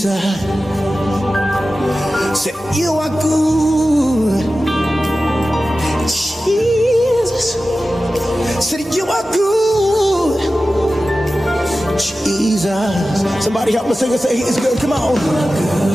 Say, You are good. Jesus. Said, You are good. Jesus. Somebody help me sing and say, He's good. Come on.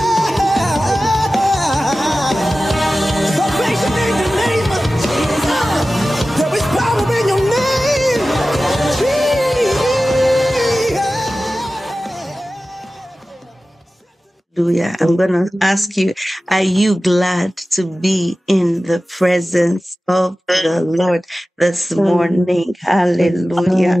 Hallelujah. I'm going to ask you, are you glad to be in the presence of the Lord this morning? Hallelujah.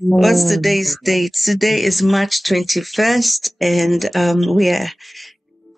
What's today's date? Today is March 21st and um, we are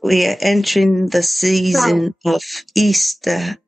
we are entering the season of Easter.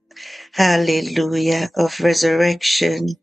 Hallelujah. Of resurrection.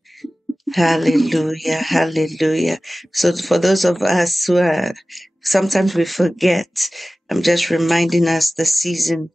Hallelujah. Hallelujah. So for those of us who are, sometimes we forget, I'm just reminding us the season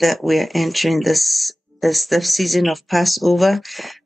that we're entering this, this, the season of Passover,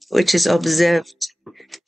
which is observed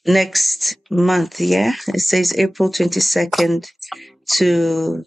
next month. Yeah. It says April 22nd to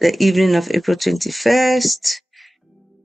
the evening of April 21st.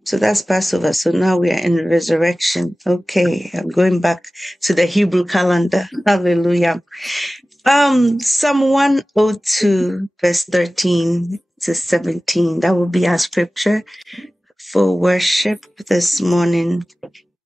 So that's Passover. So now we are in resurrection. Okay. I'm going back to the Hebrew calendar. Hallelujah. Um, Psalm 102 verse 13 to 17. That will be our scripture for worship this morning.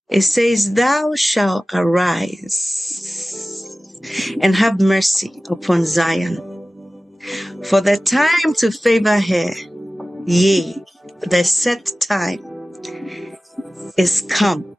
It says, Thou shalt arise and have mercy upon Zion. For the time to favor her, yea, the set time is come.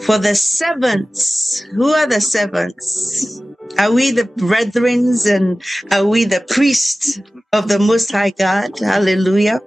For the servants, who are the servants? Are we the brethrens and are we the priests of the Most High God? Hallelujah.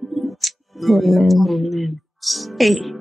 Amen. Hey,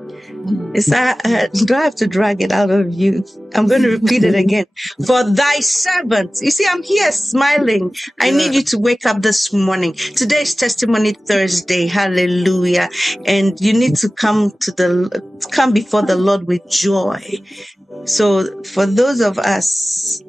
is that, uh, do I have to drag it out of you? I'm going to repeat it again. For thy servants. You see, I'm here smiling. I need you to wake up this morning. Today is Testimony Thursday. Hallelujah. And you need to come to the, come before the Lord with joy. So for those of us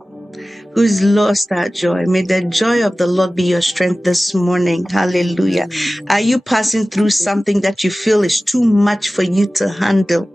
who's lost that joy. May the joy of the Lord be your strength this morning. Hallelujah. Are you passing through something that you feel is too much for you to handle?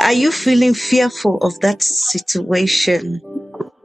Are you feeling fearful of that situation?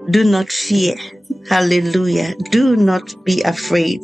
Do not fear. Hallelujah. Do not be afraid.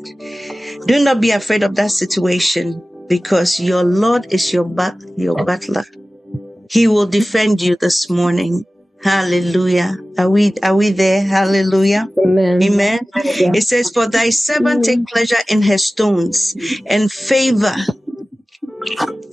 Do not be afraid of that situation because your Lord is your bat- your butler. He will defend you this morning. Hallelujah. Are we are we there? Hallelujah. Amen. Amen. It says, For thy servant take pleasure in her stones and favor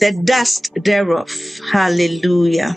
the dust thereof. Hallelujah.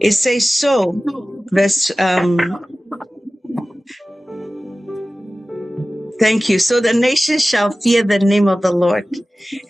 It says so, verse um thank you. So the nations shall fear the name of the Lord,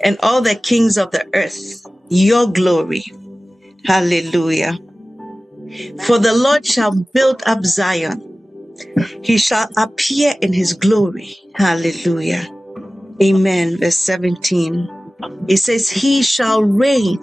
and all the kings of the earth your glory. Hallelujah. For the Lord shall build up Zion. He shall appear in his glory. Hallelujah. Amen. Verse 17. It says, He shall reign.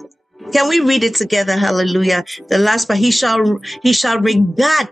Can we read it together? Hallelujah. The last part, He shall He shall regard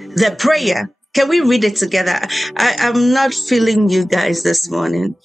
the prayer. Can we read it together? I, I'm not feeling you guys this morning.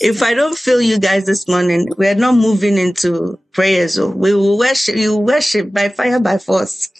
If I don't feel you guys this morning, we're not moving into prayers. Oh, we will worship you will worship by fire by force.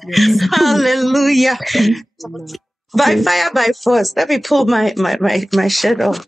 Hallelujah. By fire by force. Let me pull my my my, my shirt off.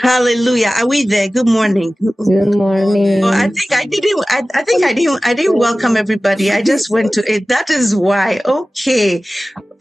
Hallelujah. Are we there? Good morning. Good morning. Oh, I think I didn't. I, I think I didn't. I didn't welcome everybody. I just went to it. That is why. Okay,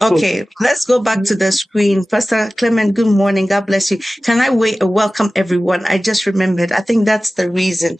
okay. Let's go back to the screen. Pastor Clement. Good morning. God bless you. Can I wait? Welcome everyone. I just remembered. I think that's the reason.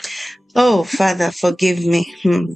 Oh, Father, forgive me. Hmm.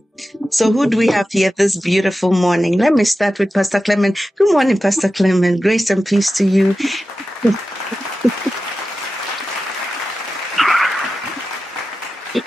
So, who do we have here this beautiful morning? Let me start with Pastor Clement. Good morning, Pastor Clement. Grace and peace to you. Good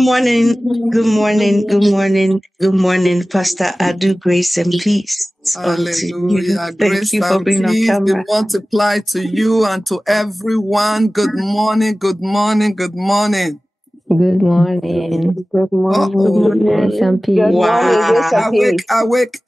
morning, good morning, good morning, good morning, Pastor Adu. Grace and peace unto you. Hallelujah. Thank Grace you for and being on peace be camera. multiplied to you and to everyone. Good morning, good morning, good morning. Good morning. Good morning. Uh-oh. Grace and peace. Good morning. Grace and Awake, peace. awake,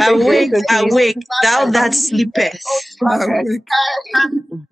Awake, Grace awake, thou that sleepest. awake.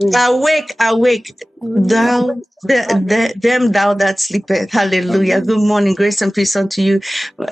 Awake, awake, thou the, the, them thou that sleepeth. Hallelujah. Good morning, grace and peace unto you,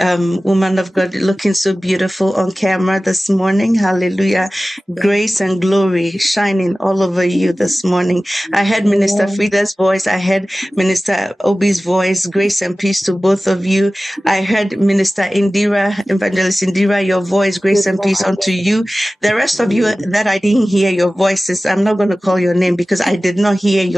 um, woman of God, looking so beautiful on camera this morning. Hallelujah. Grace and glory shining all over you this morning. I heard Minister Frida's voice. I heard Minister Obi's voice. Grace and peace to both of you. I heard Minister Indira, Evangelist Indira, your voice. Grace and peace unto you. The rest of you that I didn't hear your voices, I'm not going to call your name because I did not hear your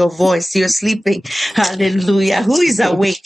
voice. You're sleeping. Hallelujah. Who is awake?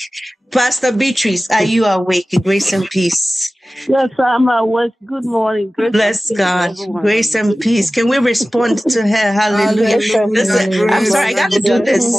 Pastor Beatrice, are you awake? Grace and peace. Yes, I'm awake. Good morning. Grace Bless peace, God. everyone. Grace and peace. Can we respond to her? Hallelujah. Hallelujah. Listen, I'm sorry, I got to do this.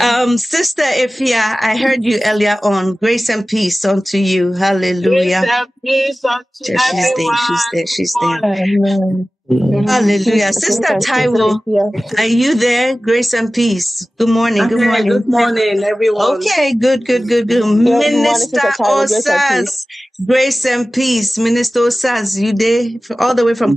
Um, Sister Ifia, I heard you earlier on. Grace and peace unto you. Grace Hallelujah. and peace unto She's there. She's there. She's there. Amen. Hallelujah. Sister Grace. Taiwo, are you there? Grace and peace. Good morning. Good morning. good morning, everyone. Okay, good, good, good, good. morning, Minister Sister Taiwo. Grace and Osas, grace and peace. Minister Osas, you there? All the way from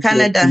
Canada.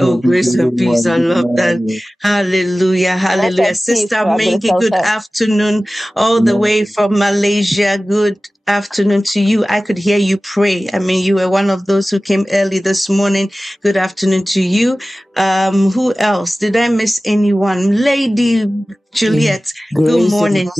Oh, grace and oh, peace. I love that. Hallelujah. Hallelujah. Sister Father, Minky, good afternoon. All the way from Malaysia. Good afternoon to you. I could hear you pray. I mean, you were one of those who came early this morning. Good afternoon to you. Um, who else? Did I miss anyone? Lady Juliet, good morning.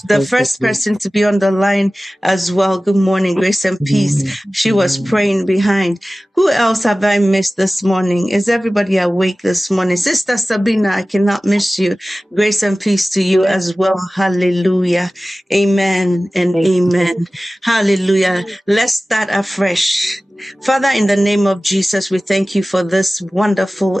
The first person to be on the line as well. Good morning. Grace and peace. She was praying behind. Who else have I missed this morning? Is everybody awake this morning? Sister Sabina, I cannot miss you. Grace and peace to you as well. Hallelujah. Amen and amen. Hallelujah. Let's start afresh. Father, in the name of Jesus, we thank you for this wonderful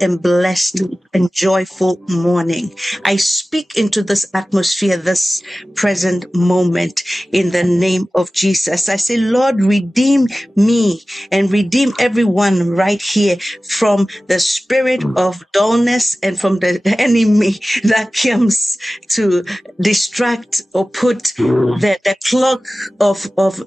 and blessed and joyful morning. I speak into this atmosphere, this present moment, in the name of Jesus. I say, Lord, redeem me and redeem everyone right here from the spirit of dullness and from the enemy that comes to distract or put the, the cloak of, of,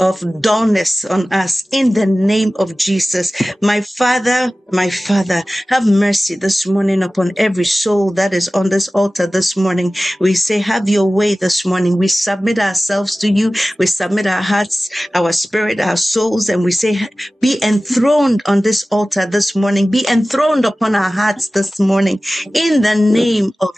of dullness on us in the name of Jesus. My Father, my Father, have mercy this morning upon every soul that is on this altar this morning. We say, have your way this morning. We submit ourselves to you. We submit our hearts, our spirit, our souls, and we say, be enthroned on this altar this morning. Be enthroned upon our hearts this morning. In the name of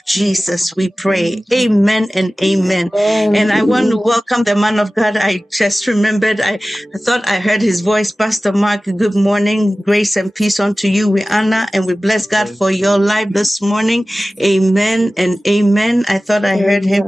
Jesus, we pray. Amen and amen. And I want to welcome the man of God. I just remembered, I, I thought I heard his voice. Pastor Mark, good morning. Grace and peace unto you. We honor and we bless God for your life this morning. Amen and amen. I thought I heard him.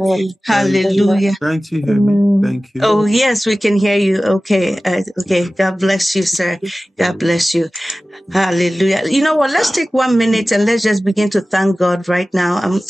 Hallelujah. Thank you, hear me. Thank you. Oh, yes, we can hear you. Okay. Uh, okay. God bless you, sir. God bless you. Hallelujah. You know what? Let's take one minute and let's just begin to thank God right now. Um,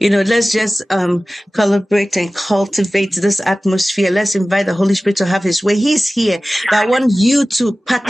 you know, let's just um collaborate and cultivate this atmosphere. Let's invite the Holy Spirit to have his way. He's here, but I want you to participate.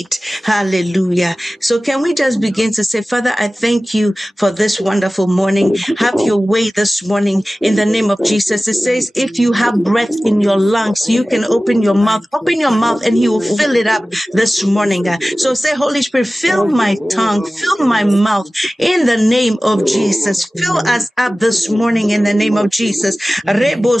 Hallelujah. So can we just begin to say, Father, I thank you for this wonderful morning. Have your way this morning in the name of Jesus. It says, if you have breath in your lungs, you can open your mouth. Open your mouth and he will fill it up this morning. So say, Holy Spirit, fill my tongue, fill my mouth in the name of Jesus. Fill us up this morning in the name of Jesus. Rebo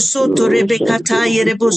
soto rebekata yerebo.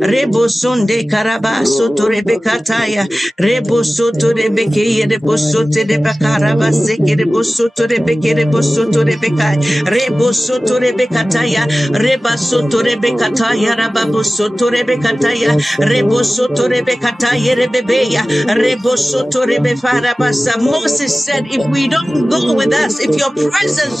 Rebo sonde karaba soto rebekata kataya. Rebo soto rebeke rebo soto rebekara baseke rebo rebeke rebo soto rebeka. Rebo soto rebekataya. Reba soto rebekataya. Rababo soto rebekataya. Rebo soto rebekataya rebebeya. Rebo soto rebefara basa. Moses said, if we don't go with us, if your presence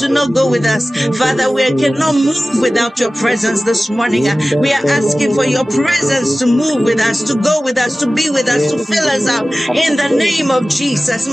do not go with us, Father, we cannot move without your presence this morning. We are asking for your presence to move with us, to go with us, to be with us, to fill us up in the name of Jesus.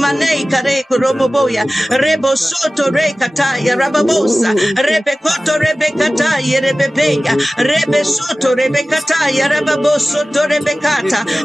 Rebebeya, rebe soto rebe kataya, rababosoto rebe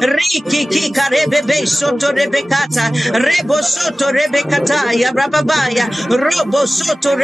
riki kika rebebe soto rebe kata, rebo soto rebe rababaya, robo soto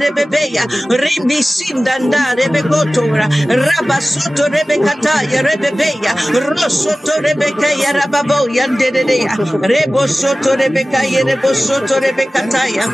rebebeya, rimbi sindanda rebe kotora, rabasoto rebekataya rebebeya, rebe kaya, rababoya, ndededeya, rebo soto rebe kaya, rebo soto rebe kataya,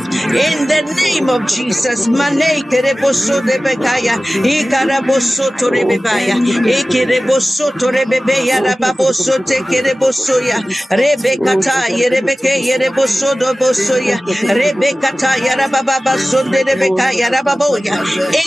in the name of Jesus, maneke rebo soto rebe kaya, ikarabo soto rebe baya, ikerebo soto rebe beya, rababo sote kerebo soya, rebe kataya, rebe kaya, rebo soto bosoya, rebe kataya, rabababa sonde rebe kaya, rababoya,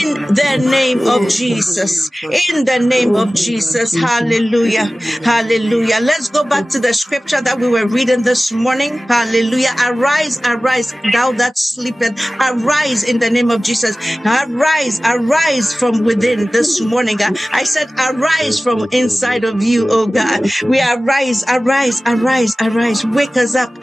in the name of Jesus, in the name of Jesus, hallelujah, hallelujah. Let's go back to the scripture that we were reading this morning, hallelujah. Arise, arise, thou that sleepeth, arise in the name of Jesus, arise, arise from within this morning. God. I said, arise from inside of you, oh God. We arise, arise, arise, arise. Wake us up,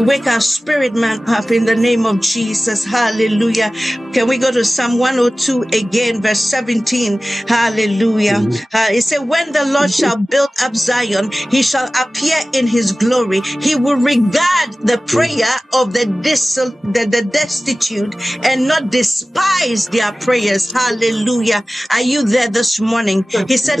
wake our spirit man up in the name of Jesus, hallelujah. Can we go to Psalm 102 again, verse 17? Hallelujah. Uh, it said, When the Lord shall build up Zion, he shall appear in his glory. He will regard the prayer of the, dis- the, the destitute and not despise their prayers. Hallelujah. Are you there this morning? He said,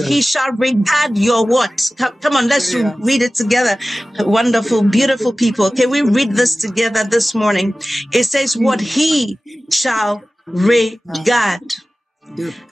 He shall regard your what? Come, on, let's read it together. Wonderful, beautiful people. Can we read this together this morning? It says, What mm. he shall regard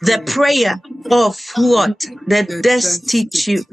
the prayer of what? The destitute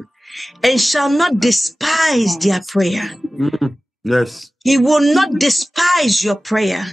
and shall not despise their prayer. Mm. Yes. He will not despise your prayer.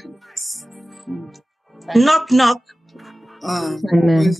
Knock, knock, Amen.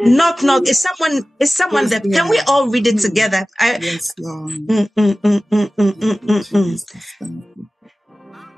knock, knock. Is someone, is someone there? Can we all read it together? I, Yes, Lord. Mm, mm, mm, mm,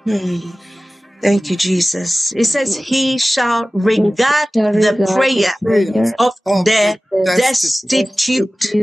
mm Jesus, thank you. Thank you, Jesus. It says, He shall regard the prayer prayer of Of the the destitute destitute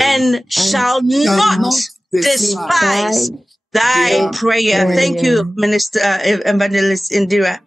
and shall shall not not despise despise thy prayer. Thank you. Minister uh, Evangelist Indira.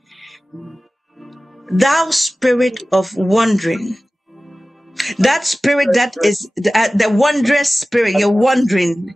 Thou spirit of wandering, that spirit that is uh, the wondrous spirit, you're wandering.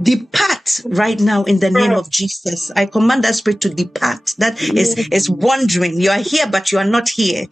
Depart right now in the name of Jesus. I command that spirit to depart. That is is wandering. You are here, but you are not here.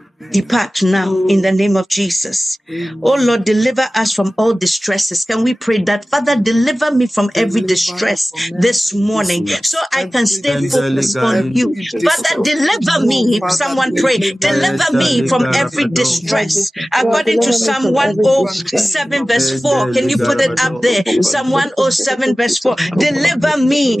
Depart now in the name of Jesus. Oh Lord, deliver us from all distresses. Can we pray that Father, deliver me from every distress this morning so I can stay focused on you. Father, deliver me. Father, Someone pray, deliver deliver me. me from every distress. According to Psalm from every Deliver distress. 107, verse 4, can you put it up there? Psalm 107, verse 4. Deliver me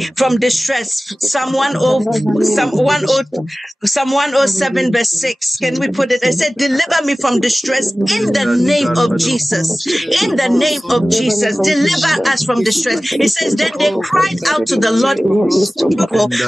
from distress. Psalm 10, Psalm 10, Psalm 107, verse 6. Can we put it? I said, Deliver me from distress in the name of Jesus. In the name of Jesus. Deliver us from distress. It says, Then they cried out to the Lord.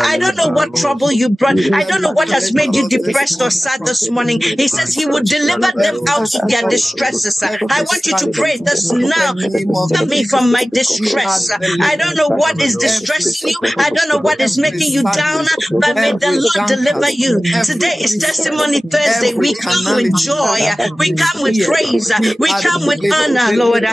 I don't know what trouble you brought. I don't know what has made you depressed or sad this morning. He says he would deliver them out of their distresses. I want you to pray this now. Deliver me from my distress. I don't know what is distressing you. I don't know what is making you down, but may the Lord deliver you. Today is Testimony Thursday. We come with joy. We come with praise. We come with honor, Lord.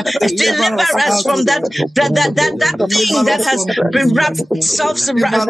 Deliver us from that that that that, that thing that has been wrapped itself, wrapped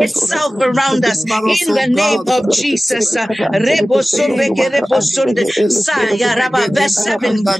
itself around us. In the name of Jesus. Rebo sombeke rebo sonde. Saya raba. Verse 7.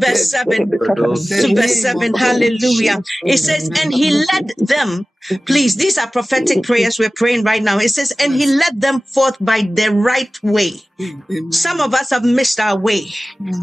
Verse 7 to verse 7. Hallelujah. It says, And he led them Please, these are prophetic prayers we're praying right now. It says, and he led them forth by the right way. Some of us have missed our way.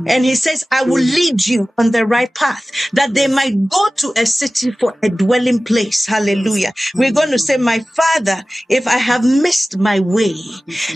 And he says, I will lead you on the right path that they might go to a city for a dwelling place. Hallelujah. We're going to say, My Father, if I have missed my way,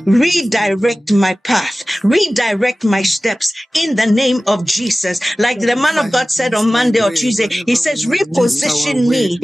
redirect my path, redirect my steps in the name of Jesus. Like the man of God said on Monday or Tuesday, he says, Reposition me.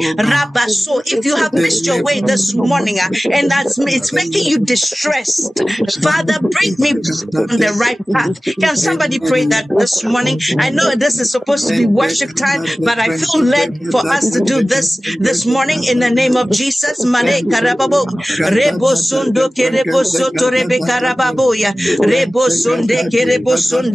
If you have missed your way this morning uh, and that's it's making you distressed, Father, bring me on the right path. Can somebody pray that this morning? I know this is supposed to be worship time, but I feel led for us to do this this morning in the name of Jesus. Rebo sunde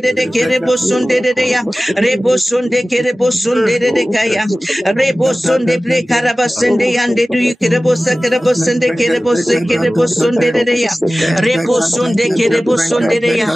de kerebo sunde de kaya, rebo ple karabasende yande do you kerebo sakerebo sunde kerebo se kerebo sunde de ya, rebo sunde kerebo sunde de ya.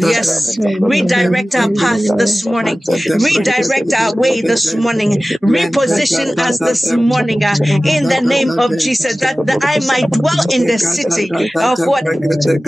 Yes, redirect our path this morning. Redirect our way this morning. Reposition us this morning uh, in the name of Jesus that, that I might dwell in the city of what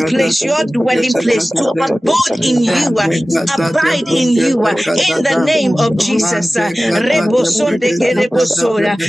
place, your dwelling place, to abode in you, uh, to abide in you uh, in the name of Jesus. uh,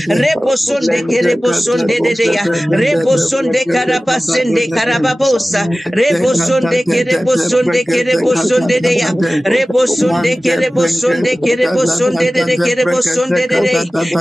Rebosonde kerebosora, rebosonde kerebosonde dedeya, rebosonde karabasende karababosa, rebosonde kerebosonde kerebosonde deya, rebosonde kerebosonde kerebosonde dede kerebosonde dede.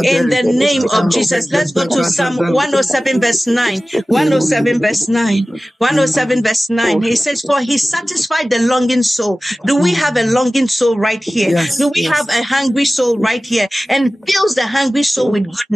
In the name of Jesus, let's go to Psalm 107 verse 9. 107 verse 9. 107 verse 9. He says, For he satisfied the longing soul. Do we have a longing soul right here? Do we have a hungry soul right here? And fills the hungry soul with goodness.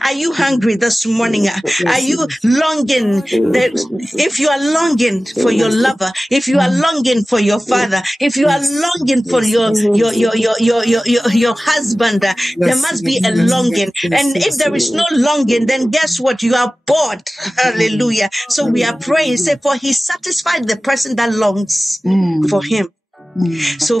Are you hungry this morning? Are you longing that if you are longing for your lover, if you are longing for your father, if you are longing for your your your your your your, your, your husband, uh, there must be a longing. And if there is no longing, then guess what? You are bored. Hallelujah. So we are praying. Say, for he satisfied the person that longs for him. Mm. So,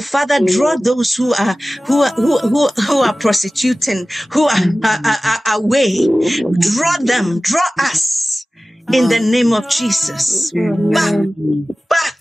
Father, draw mm. those who are who are who who, who are prostituting, who mm. are, are, are, are away. Draw them, draw us in the name of Jesus. Back, back,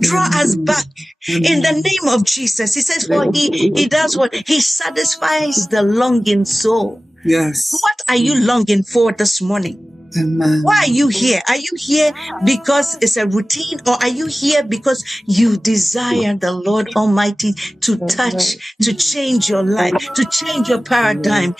draw us back in the name of Jesus. He says, For he he does what he satisfies the longing soul. Yes. What are you mm. longing for this morning? Amen. Why are you here? Are you here because it's a routine or are you here because you desire the Lord Almighty to touch, to change your life, to change your paradigm?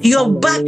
You're back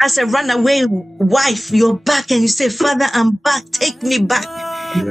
as a runaway wife. You're back and you say, Father, I'm back. Take me back.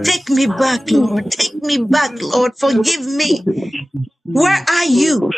Take me back, Lord. Take me back, Lord. Forgive me. Where are you?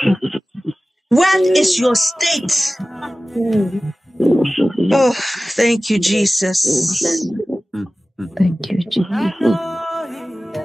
What is your state? Oh, thank you, Jesus. Thank you, Jesus.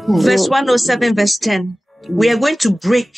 verse 107, verse 10. We are going to break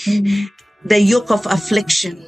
the yoke of affliction.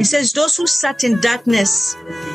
It says, Those who sat in darkness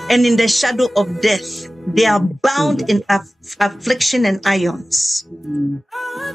and in the shadow of death, they are bound in aff- affliction and irons.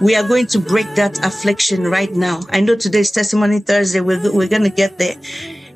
We are going to break that affliction right now. I know today's Testimony Thursday, we're, we're going to get there.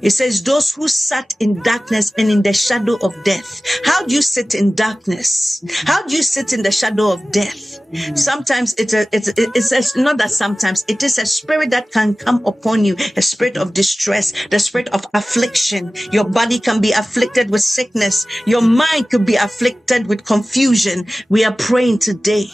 It says, Those who sat in darkness and in the shadow of death. How do you sit in darkness? How do you sit in the shadow of death? Sometimes it's a, uh, it's, it's a, not that sometimes it is a spirit that can come upon you, a spirit of distress, the spirit of affliction. Your body can be afflicted with sickness. Your mind could be afflicted with confusion. We are praying today.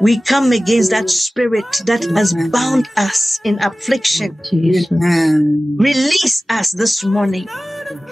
We come against that spirit that has bound us in affliction. Release us this morning.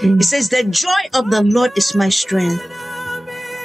It says, The joy of the Lord is my strength.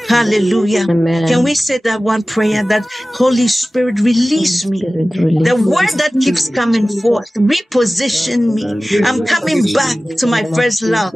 Hallelujah. Amen. Can we say that one prayer that Holy Spirit release me? Spirit, release The me. word that keeps coming forth, reposition me. I'm coming back to my first love.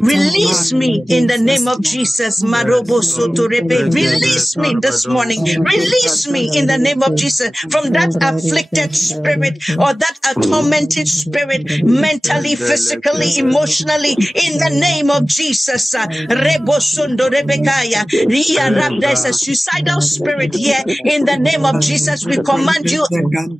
Release me in the name of Jesus. Marobo Sotorebe. Release me this morning. Release me in the name of Jesus from that afflicted spirit or that tormented spirit, mentally, physically, emotionally, in the name of Jesus. Rebo Sondo Rebekaya. Rebekaya. There's a suicidal spirit here. In the name of Jesus, we command you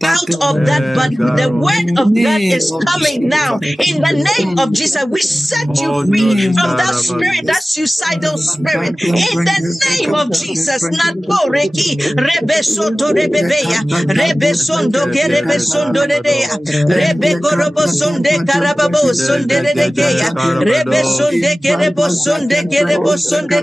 out of that. But the word of God is coming now. In the name of Jesus, we set you free from that spirit, that suicidal spirit. In the name of Jesus, not Reki Rebesoto Rebebeya Rebesondo Kerebesondo Redea Rebekorobosunde Karababo Sunde Redekeya Rebesonde Kerebosonde Kerebosonde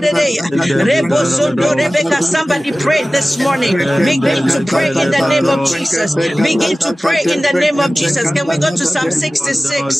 Redea Rebecca. Somebody pray this morning. Begin to pray in the name of Jesus. Begin to pray in the name of Jesus. Can we go to Psalm 66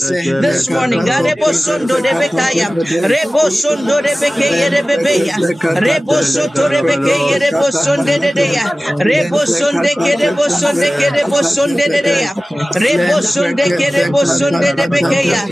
this morning? Garebosondo Rebekaya Rebosondo Rebeke Rebebeya Rebosoto Rebeke Rebosonde Redea Rebosonde Kerebosonde Kerebosonde Redea Rebosonde Kerebosonde Rebekeya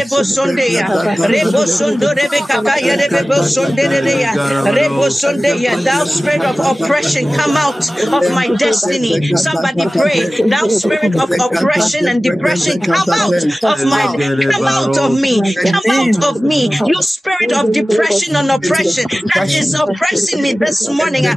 Rebosonde Kerebosondeya Rebosonde Kerebosonde Kerebosondeya Rebosondo Rebekakaya Rebosonde Redea Rebosondeya Thou spirit of oppression come out of my destiny. Somebody pray. Thou spirit of oppression and depression come out of my come out of me. Come out of me. You spirit of depression and oppression that is oppressing me this morning. uh,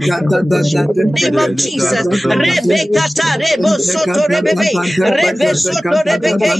name of Jesus. Rebecca Rebo Soto. Rebe Soto Rebeke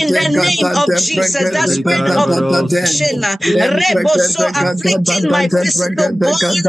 In the name of Jesus, that spirit of oppression, uh, Rebo so afflicting my physical body,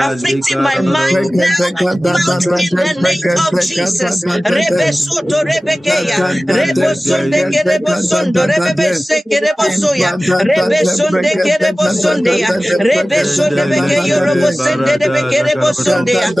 afflicting my mind now. Mount in the name of Jesus. Rebe Soto Rebekeya. Rebo Sonde Kerebo Sondo Rebebe Seke Rebo Soya. Rebe Sonde Kerebo Sondeya. Rebe Sonde Beke Yorobo Sende Rebeke Rebo Sondeya.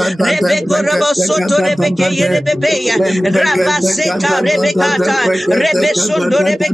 Rebe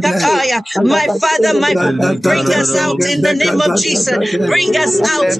My Father, my bring us out in the name of Jesus. Bring us out.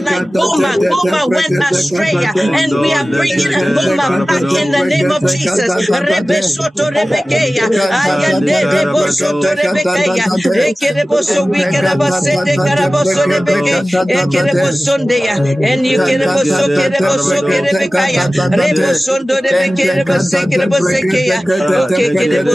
Like Gomer. Gomer went astray. And we are bringing Gomer back in the name of Jesus. Rebe Soto Rebekeya. Ayande Rebo Soto Rebekeya. Ekerebo so we kerebo sete kerebo so rebeke. Ekerebo sondeya. And you kerebo so kerebo so kerebekaya. Rebo sondo rebeke rebo se kerebo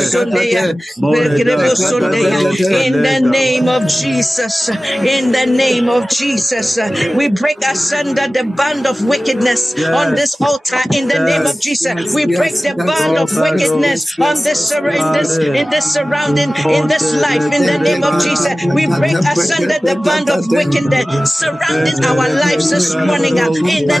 sekeya. Okay, kerebo sondeya. Kerebo sondeya. In the name of Jesus. In the name of Jesus. We break asunder the band of wickedness on this altar in the name of Jesus. We break the band of wickedness on this in this in this surrounding in this life in the name of Jesus. We break asunder the band of wickedness surrounding our lives this morning in the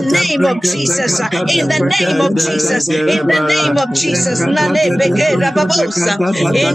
name of Jesus. In the name of Jesus. In the name of Jesus. Nane beke rababosa.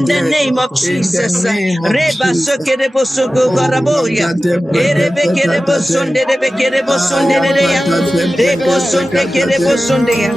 In the name of Jesus. Reba sokerebo soko garaboya. Erebe kerebo sonde rebe kerebo sonde reya. Rebo sonde kerebo sonde ya.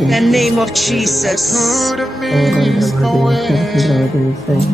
In the name of Jesus.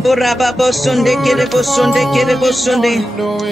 Urababa sonde kerebo sonde kerebo sonde.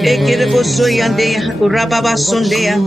E kerebo soyande ya. Urababa sonde ya.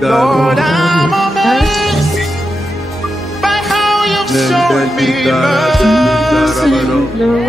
Lord, I'm amazed by how you've shown me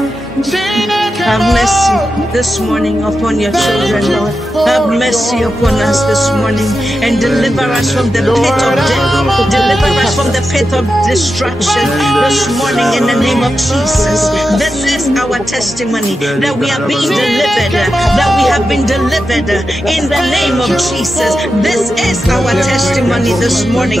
mercy. Have mercy this morning upon your children, Lord. Have mercy upon us this morning and deliver us from the pit of death. Deliver us from the pit of destruction this morning in the name of Jesus. This is our testimony that we are being delivered, that we have been delivered in the name of Jesus. This is our testimony this morning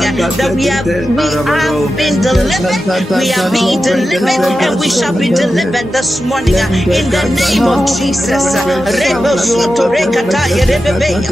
that we have we have been delivered, we are being delivered, and we shall be delivered this morning in the name of Jesus. Rebo soto rekataya rebebeya.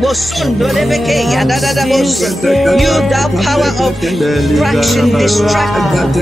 Bosondo rebekeya. You thou power of fraction distract.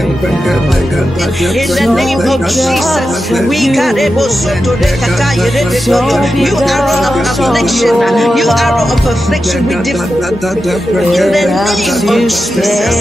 In the name of Jesus, we karebo soto rekataya rebebeya. You arrow of affliction, you arrow of affliction, we defeat. In the name of Jesus,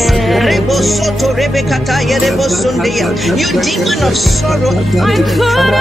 rebo soto rebekataya rebo sondeya. You demon of sorrow,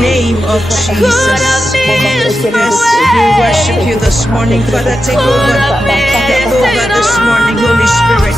Name of Jesus. We worship you this morning. Father, take over. Take over this morning, Holy Spirit.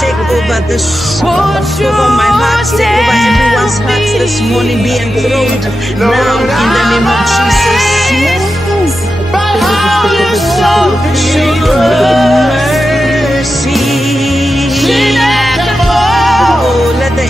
Take over this. Over my heart. Take over everyone's hearts this morning. Be enthroned now in the name of Jesus.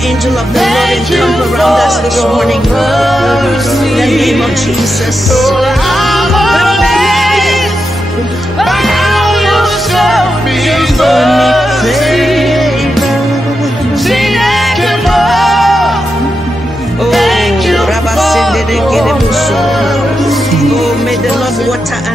Angel of the Lord encamp around us this morning. In the name of Jesus.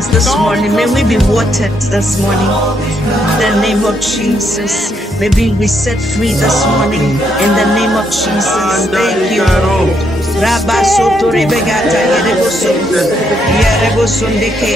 Us this morning. May we be watered this morning. In the name of Jesus. May we be set free this morning. In the name of Jesus. Thank you.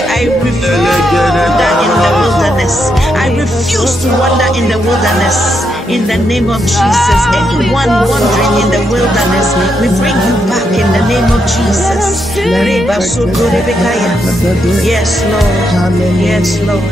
I refuse to wander in the wilderness. I refuse to wander in the wilderness. In the name of Jesus. Anyone wandering in the wilderness, we bring you back in the name of Jesus. Yes, Lord. Yes, Lord.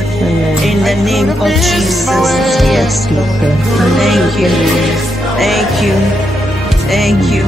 In the name of Jesus. Yes, Lord. Thank you. Thank you. Thank you.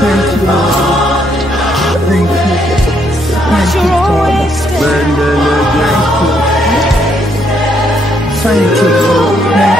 Thank you, Lord. Thank you, thank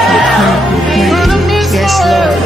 you, thank you. Yes, Lord.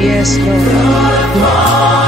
Yes, Lord.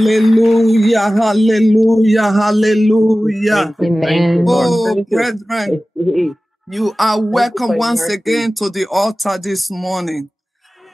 Hallelujah, hallelujah, hallelujah. Amen. Oh, brethren, you are welcome once again to the altar this morning.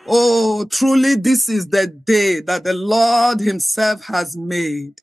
Oh, truly, this is the day that the Lord Himself has made.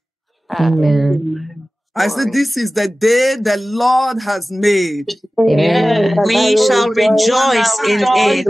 Amen. I said, This is the day the Lord has made. Amen. We shall rejoice in it.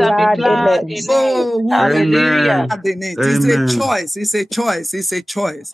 Oh, we will Amen. glad in it. It's Amen. a choice. It's a choice. It's a choice.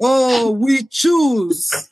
Oh, we choose.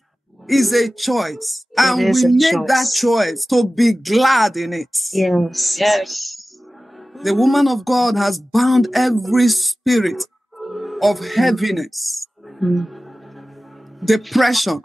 Is a choice. And we a make that choice. choice to be glad in it. Yes. The woman of God has bound every spirit of heaviness, Mm. depression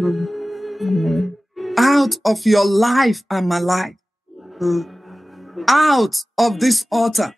Mm. Out of your life and my life, Mm. out of this altar.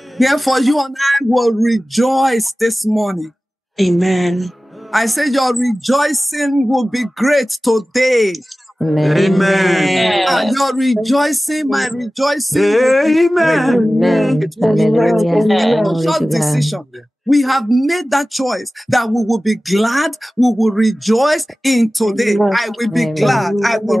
Therefore, you and I will rejoice this morning. Amen. I say your rejoicing will be great today. Amen. Amen. Ah, your rejoicing, my rejoicing will be great. Amen. Amen. It will be great. Hallelujah. It's a Glory conscious decision. We have made that choice that we will be glad, we will rejoice in today. I will be glad, I will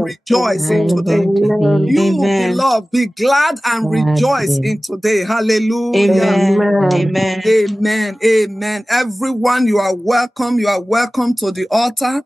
rejoice in I'm today. going to be You, Amen. beloved, be glad and rejoice today. in today. Hallelujah. Amen. Amen. Amen. Amen. Everyone, you are welcome. You are welcome to the altar.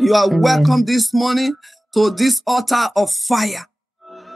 You are Amen. welcome this morning to this altar of fire.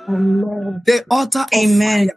The altar of Amen.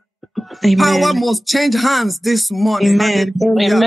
fire. Power must change hands this morning. Amen. Hallelujah.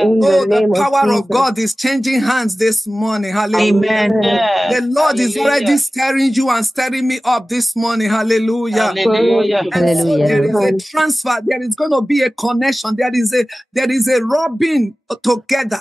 In Oh, the the of power of God is changing hands this morning. Hallelujah. Amen. The Lord is already stirring you and stirring me up this morning. Hallelujah. Hallelujah. And so there Hallelujah. is a transfer. There is going to be a connection. There is a there is a rubbing together.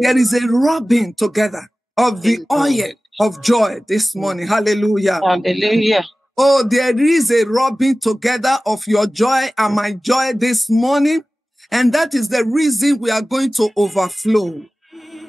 There is a rubbing together of the oil of joy this morning. Hallelujah. Hallelujah. Oh, there is a rubbing together of your joy and my joy this morning. And that is the reason we are going to overflow.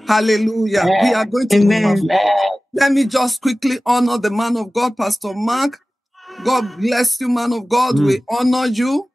Hallelujah. We are going to Amen. overflow. Let me just quickly honor the man of God, Pastor Mark. God bless you, man of God. Mm. We honor you.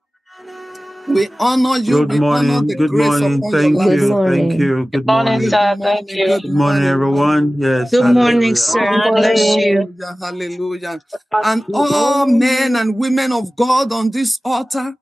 We honor you. Good we honor morning. the Good grace morning. upon Thank Good you. life. morning. Thank you. Good morning, morning. sir. Thank you. Good Good morning, everyone. Yes. Good morning, hallelujah. sir. Bless you. Hallelujah, hallelujah. And all men and women of God on this altar,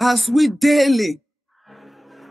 as we daily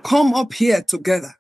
come up here together,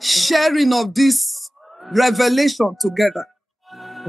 sharing of this revelation together,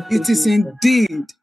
it is indeed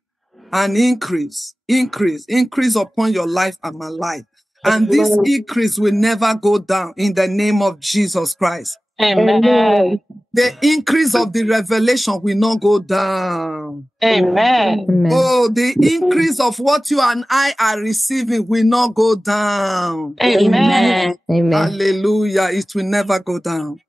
an increase, increase, increase upon your life and my life. And this increase will never go down in the name of Jesus Christ. Amen. The increase of the revelation will not go down. Amen. Amen. Oh, the increase of what you and I are receiving will not go down. Amen. Amen. Hallelujah. It will never go down.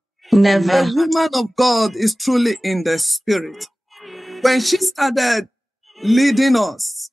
Never. The woman of God is truly in the spirit. When she started leading us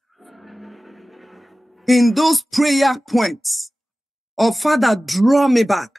in those prayer points of Father, draw me back.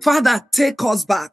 Father, take us back.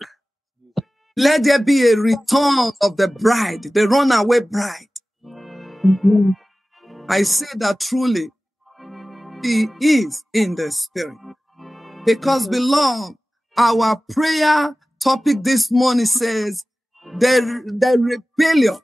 Let there be a return of the bride, the runaway bride. I say that truly, He is in the spirit. Because, beloved, our prayer topic this morning says the, the rebellion,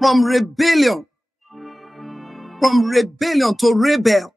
from rebellion, from rebellion to rebel,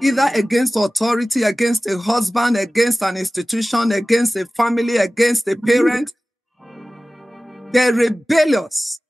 either against authority, against a husband, against an institution, against a family, against a mm-hmm. parent. The rebellious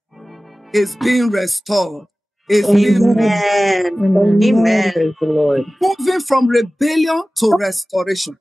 is being restored, is being Amen. Amen. Amen. Praise the Lord. moving from rebellion to oh. restoration.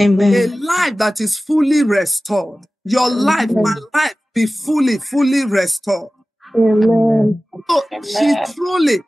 Amen. A life that is fully restored. Your life, my life, be fully, fully restored. Amen. So she truly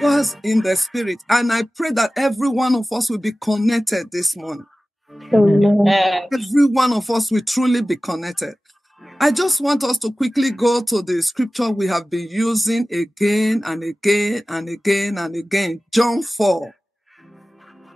was in the spirit. And I pray that every one of us will be connected this morning. Amen. Amen. Every one of us will truly be connected. I just want us to quickly go to the scripture we have been using again and again and again and again. John 4.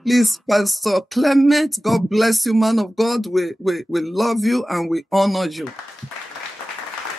Please, Pastor Clement, God bless you, man of God. We, we, we love you and we honor you.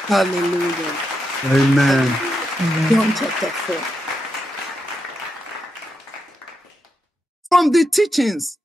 Hallelujah. Amen. John chapter 4. From the teachings,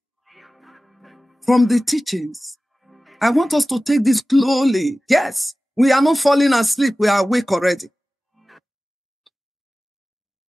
from the teachings, I want us to take this slowly. Yes, we are not falling asleep, we are awake already.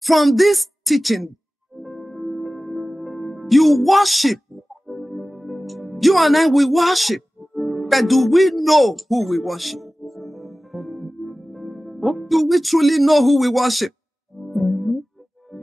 From this teaching, you worship. You and I, we worship. But do we know who we worship? Do we truly know who we worship?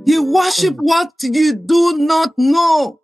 You worship mm. what you do not know.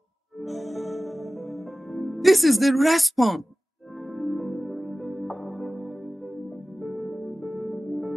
This is the response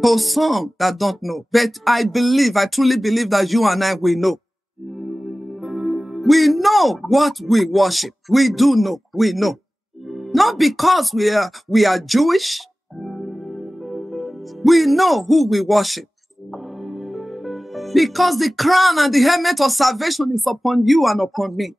to some that don't know. But I believe, I truly believe that you and I, we know. We know what we worship. We do know. We know. Not because we are we are Jewish. We know who we worship. Because the crown and the helmet of salvation is upon you and upon me.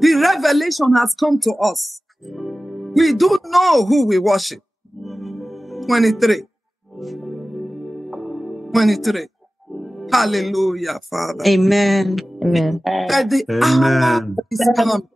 The revelation has come to us. We do know who we worship. 23. 23. Hallelujah, Father. Amen. Amen. That the hour Amen. is come.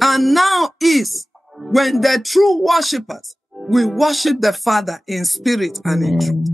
And now is when the true worshippers will worship the Father in spirit and in truth.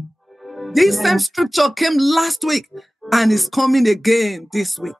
This same scripture came last week and is coming again this week.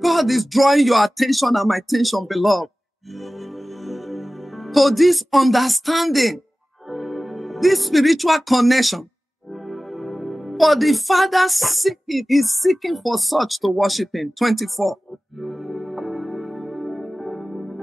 God is drawing your attention and my attention, beloved, to this understanding, this spiritual connection. For the Father seeking is seeking for such to worship Him. 24.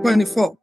24.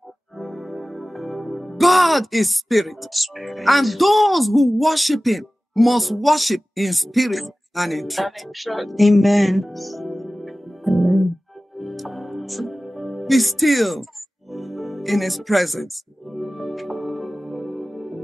God is spirit, and those who worship Him must worship in spirit and in truth. Amen. Amen. Be still in His presence.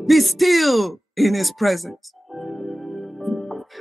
Be still in His presence.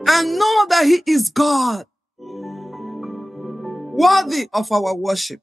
And know that He is God, worthy of our worship.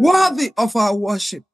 Worthy of our worship.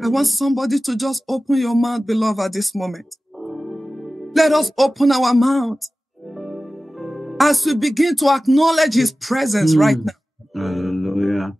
I want somebody to just open your mouth, beloved, at this moment. Let us open our mouth as we begin to acknowledge His presence Mm. right now. Hallelujah.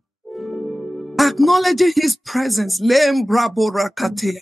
Acknowledging His presence. Lem brabo rakatea.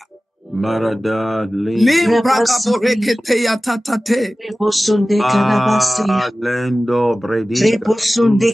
Marada Lim Lindo. bragabo reketea tatate. Rebosunde karabasi. Ah, Lendo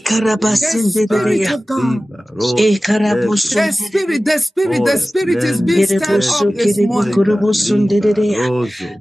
The karabasinde Spirit dereya. of God. Diva, Rose, The. Spirit, the Spirit, the Spirit is Lend, being stirred up this kiribu morning. kurubosunde dereya. Rosso,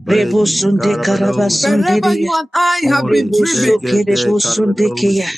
Wherever you and I have been Rebosu driven, kiribosunde keya.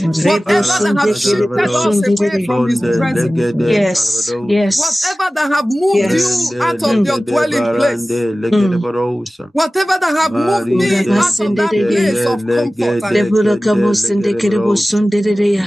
Whatever that have shifted us away from His presence, Yes, yes. whatever that have moved Yes. you out of your dwelling place, hmm. whatever that have moved me out of that place of comfort, and Debura kabosinde kiribosunde dereya.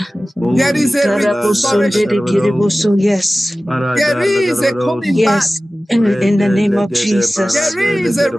there is a Karabosunde restoration. Yes, There is a coming back. yes. In, the name of Jesus. There is a.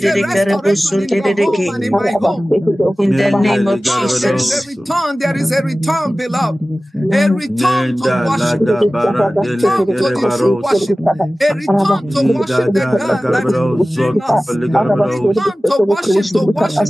There is a Rebosunde kiribosunde There is a dereya. restoration in Karabosunde your home dereya. and in my home. In the name of Oh, there is Jesus. a return. There is a return, beloved. A return to worship. Return to the true worship. A return to worship the God that is in us. Return to worship, to worship, to worship.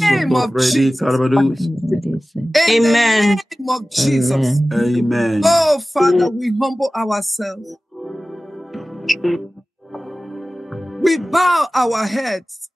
Name of Jesus. Amen. Amen. Oh, Father, we humble ourselves. We bow our heads.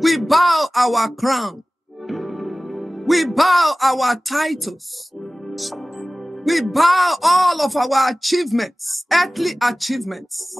We bow our crown. We bow our titles. We bow all of our achievements, earthly achievements.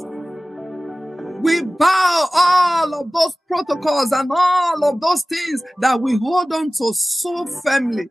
We bow all of those protocols and all of those things that we hold on to so firmly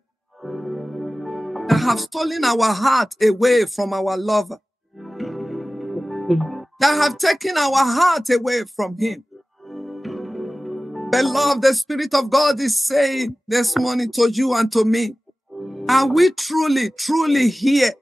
that have stolen our heart away from our lover, that have taken our heart away from Him. Beloved, the Spirit of God is saying this morning to you and to me Are we truly, truly here?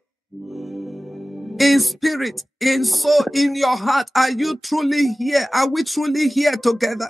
In spirit, in soul, in your heart, are you truly here? Are we truly here together?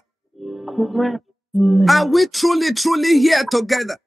Are we truly, truly here together?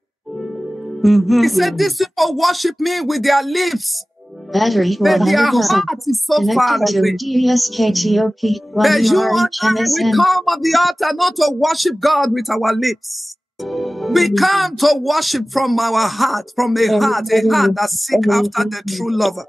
Mhm. He said, These people worship me with their lips, Battery but their heart is so far Connected away. DSKTOP. But you 1 and I, we come of the altar not to worship God with our lips. We come to worship from our heart, from a heart, a heart that seek after the true lover.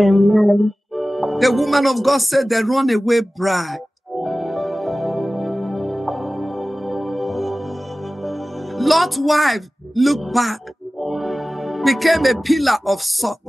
Amen. The woman of God said, the runaway bride. Lot's wife looked back, became a pillar of salt.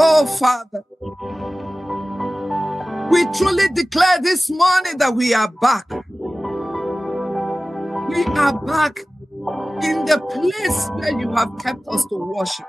Oh, Father, we truly declare this morning that we are back. We are back in the place where you have kept us to worship.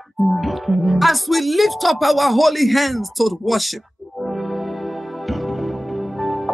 As we lift up our holy hands to worship,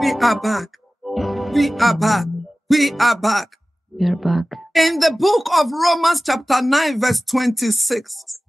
we are back. We are back. We are back. We are back. In the book of Romans, chapter 9, verse 26,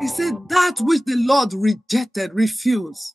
he said, That which the Lord rejected, refused,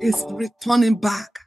is returning back.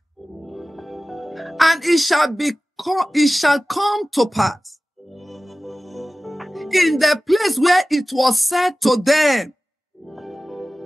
And it shall be it shall come to pass in the place where it was said to them,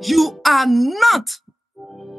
You are not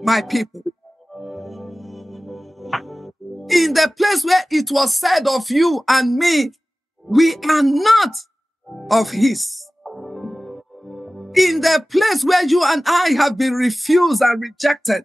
my people. In the place where it was said of you and me, we are not of his. In the place where you and I have been refused and rejected,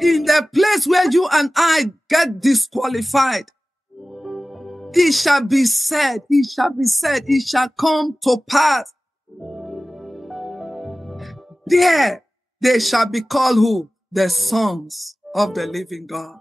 in the place where you and I get disqualified, it shall be said, it shall be said, it shall come to pass. There they shall be called who? The sons of the living God.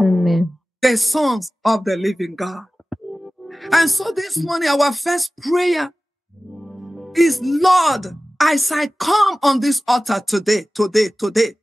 Amen. the sons of the living God. And so this morning, our first prayer is Lord, as I come on this altar today, today, today,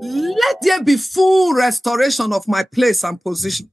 let there be full restoration of my place and position.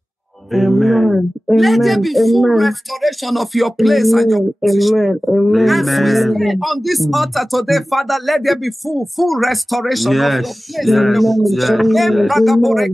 Amen. Let there be full Amen. restoration of your place and your Amen. position. Amen. As we Amen. stay on this altar today, Father, let there be full, full restoration of your Yes, place and your yes, position. yes. Amen. Amen.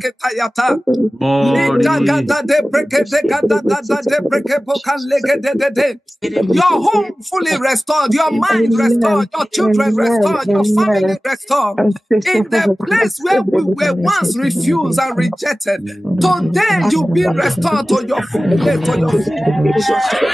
De de. Your home fully restored, your mind restored, your children restored, your family restored. In the place where we were once refused and rejected, mm. today you be restored to your place, to your.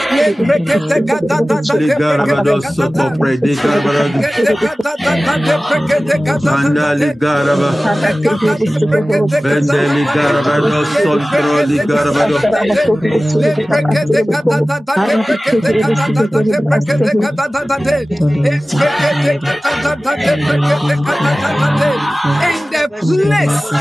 In the place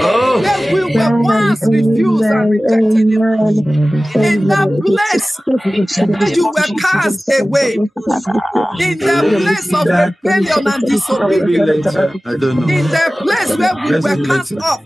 Oh, where we were once refused and rejected, Amen. in the place where you were cast away, in the place of that rebellion and maybe disobedience, later. I don't know. in the place where we were do cast later. off.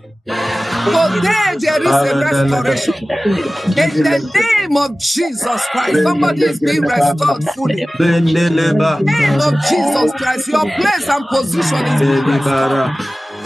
Today there is a restoration. In the name of Jesus Christ, somebody is being restored fully. In the name of Jesus Christ, your place and position is being restored.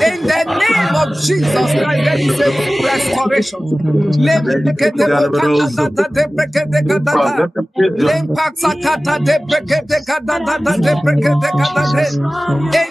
In the name of Jesus Christ, there is a restoration.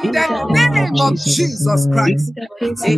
In the name of Jesus Christ.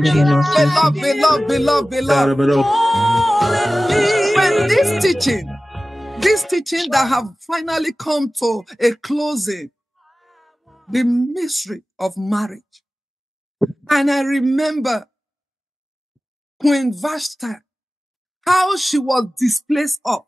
Beloved, beloved, beloved, beloved. When this teaching, this teaching that have finally come to a closing, the mystery of marriage. And I remember Queen Vashti, how she was displaced up,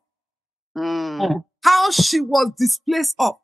hmm. how she was displaced up,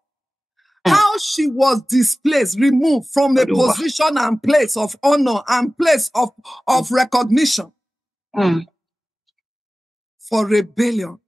hmm. how she was displaced, removed from a position and place of honor and place of, of hmm. recognition. For rebellion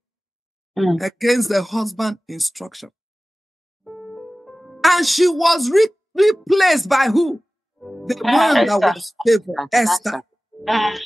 against the husband instruction. And she was re- replaced by who? The ah, one that was favored, ah, Esther. Ah.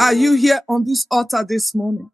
Are you here on this altar this morning?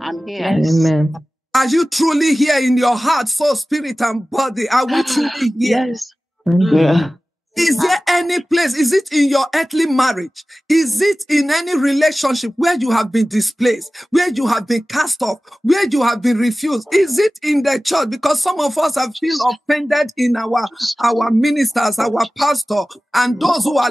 I'm here. Amen. Are you truly here in your heart, soul, spirit, and body? Are we truly here? Yes. Amen. Is there any place? Is it in your earthly marriage? Is it in any relationship where you have been displaced, where you have been cast off, where you have been refused? Is it in the church? Because some of us have feel offended in our, our ministers, our pastor, and those who are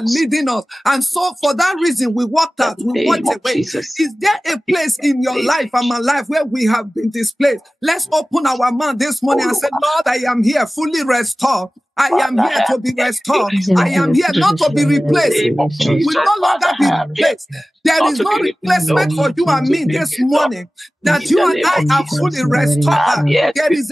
leading us. And so for that reason, we walked out, we walked away. Is there a place in your life and my life where we have been displaced? Let's open our mouth this morning and say, Lord, I am here, fully restored. I am here to be restored. I am here not to be replaced. We will no longer be replaced. There is no replacement for you and me this morning. That you and I are fully restored. There is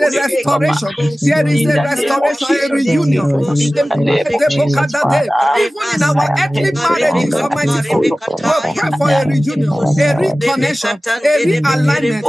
a restoration. There is a restoration, a reunion. Even in our earthly marriages, Almighty God, we pray for a reunion, a reconnection, a realignment.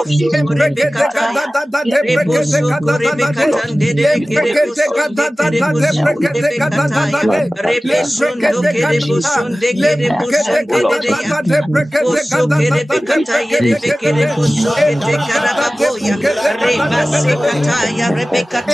Oso kere bekata yere bekere boso kete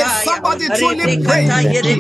Somebody truly pray.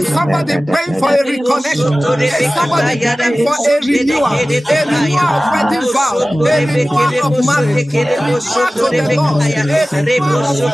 Somebody pray for a reconnection. Somebody pray for a renewal. A renewal of wedding vow. A renewal of marriage. A renewal to the Lord. A renewal of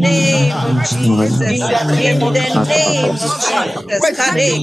name of Jesus. In the name name of Jesus. Kare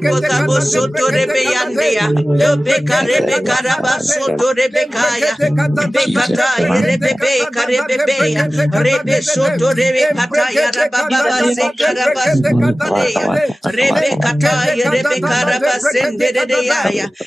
In the name of Jesus. Ya. Torebekaya. Rebekataya rebebe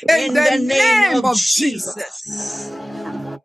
In the name of Jesus.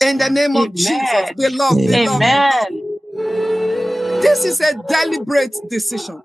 In the name of Jesus, beloved, beloved. Amen. This is a deliberate decision.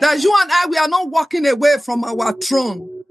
That you and I, we are not walking away from our throne.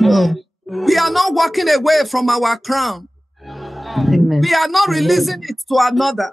No. We are not walking away from our crown. Amen. We are not releasing it to another.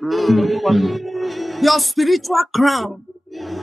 Mm-hmm. Your spiritual crown,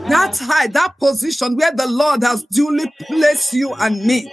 that high, that position where the Lord has duly placed you and me.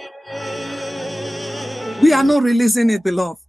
We are not releasing it, beloved.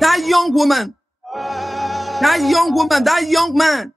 That young woman, that young woman, that young man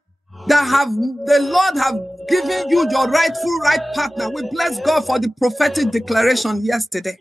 that have the Lord have given you your rightful right partner. We bless God for the prophetic declaration yesterday.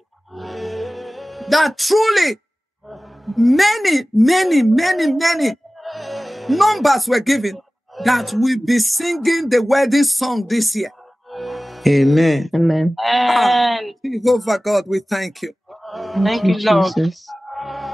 That truly many, many, many, many numbers were given that will be singing the wedding song this year. Amen. Amen. Amen. Jehovah God, we thank you. Thank you, Lord. Jesus.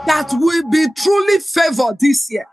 That will be truly favored this year.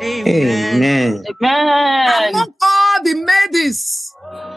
Amen. Amen. Among all the maidens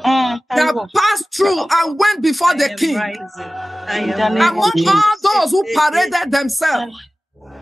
Mm, that Taiwo. passed through and went before I the king, rising. I In the am name of among all those who paraded themselves,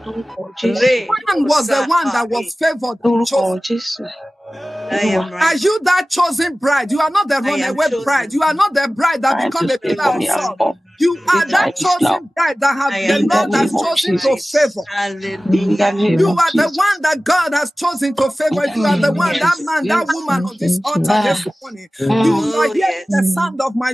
Lórúkọ Jésù. Re- one was the one that was favored and chosen. Lórúkọ Jésù. I am Are you that chosen bride? You are not the I am runaway chosen. bride. You are not the bride that Trying become to a pillar of salt. You are Satan that is now. chosen bride that have the am In the Lord has name of chosen to favor. Hallelujah. You are the one that God has chosen to favor. Yes, You are the one, that man, that woman on this altar this morning. You are hearing the sound of my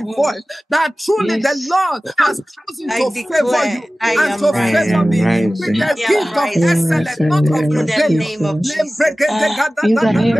Mm. voice. That truly the Lord has chosen I to favor you and am to I rising. favor am me with the I am gift of rising. excellence, not of the name of Jesus.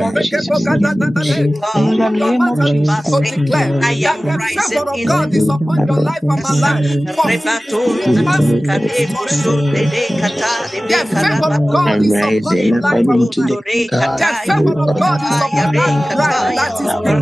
In the name of Jesus. Open In the your name mouth of and begin Jesus. to declare I am the rising favor in God is upon your life and my life. For Philippians 2 the favor of God is upon life of according to mine. the favor of God is upon that that is the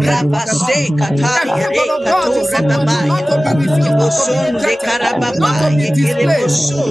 Lord. Favor of God is upon you, not to be refused,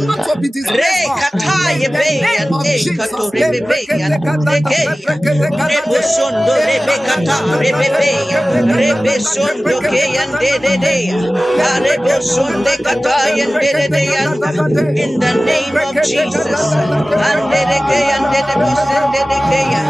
not to be rejected, not to be displaced, not to be disgraced. of. In the name of Jesus. Arebosonde katayandededeyanda in the name of Jesus anderekeyandedebosendedekea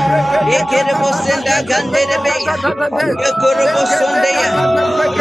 ekerebosenda gandedebeya ekorobosondeya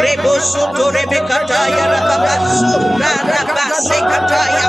rebosoto rebekataya rababasunda rabasekataya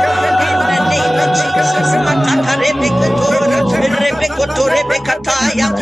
in the name of Jesus. Mataka rebekotora rebekoto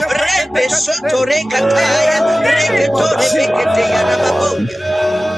rebekataya rebesoto rekataya reketo rebeketeya rababoya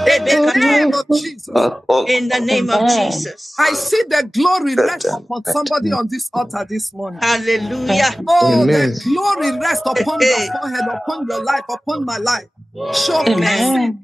rebekata name of Jesus. in the name of Jesus I see the glory rest upon somebody on this altar this morning. hallelujah Oh, Amen. the glory rest upon your Hey. forehead, upon your life, upon my life. Amen. Showcasing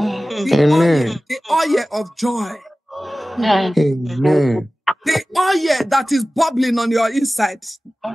Amen. the oil, the oil of joy, Amen. Amen. the oil that is bubbling on your inside,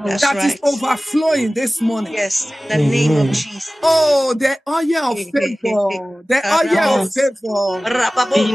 That's that is right. overflowing this morning. Yes, in the name of Jesus. Oh, the oil of favor, the oil of favor.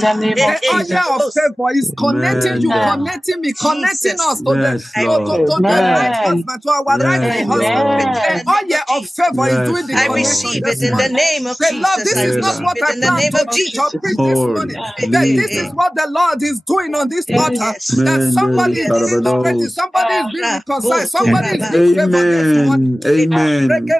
The name The of Jesus. oil of favor is connecting you, connecting me, connecting us to the to, to, Lord. to the right husband, to our Yes, rightful Lord. husband. The Amen. the name oil of of favor is doing the I receive it this in the name of Say, Lord, Jesus. this I is not receive what it I in the name to of teach or Jesus. preach this morning. Hey, But hey, this is what the Lord is doing on this altar. Yes. Yes. That somebody is Yes. being liberated, somebody is being reconciled, somebody is Rabotoraba. being favored this morning. Amen. Amen.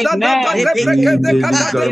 Amen. Indeli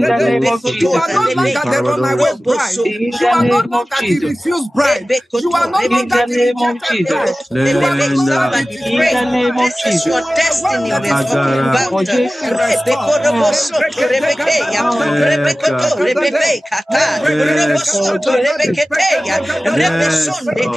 the name of You are Jesus. no longer the Karabados. runaway bride. In You the are no name of longer the Jesus. refused bride. You are no In longer the the name of rejected Jesus. bride. You are no longer Lenda. the Somebody In pray. the disgraced name of bride. This is You Jesus. your are the one destiny that we're is talking fully, Agara. About. fully, fully Jesus. restored. Rebekorobosoto rebekeya. Rebekoto rebebe kata. Yes. Robosoto Jesus. rebeketeya. Yes, Rebesonde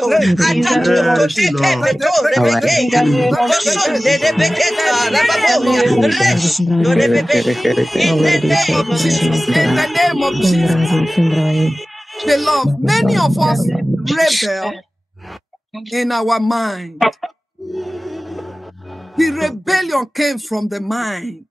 Lord. kerebeboto Atato teke beto rebeke. Bosonde rababoya. Resh do rebebe. In the name of Jesus. In the name of Jesus. Beloved, many of us rebel in our mind. The rebellion came from the mind.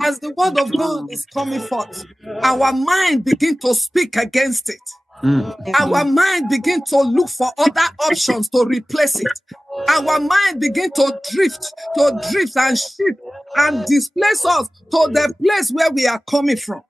As the word of God is coming forth, our mind begin to speak against it. Mm. Our mind begin to look for other options to replace it. Our mind begin to drift, to drift and shift and displace us to the place where we are coming from.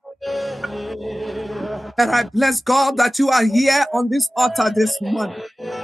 And I bless God that you are here on this altar this morning.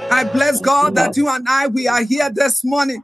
I bless God that you and I we are here this morning.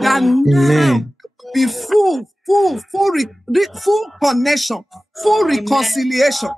And now be full, full, full, re- re- full connection, full reconciliation.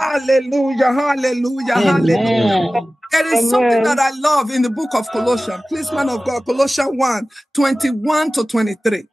Hallelujah, hallelujah, hallelujah. There is something that I love in the book of Colossians. Please, man of God, Colossians 1 21 to 23.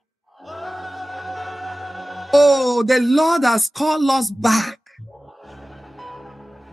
Oh, the Lord has called us back.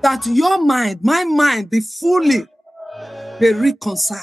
That your mind, my mind, be fully be reconciled.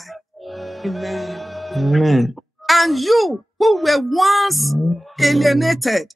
Amen. Amen. And you who were once alienated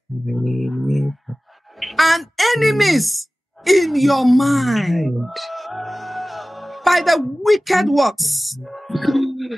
and enemies in your mind by the wicked works.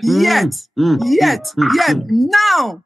Yet, yet, yet, now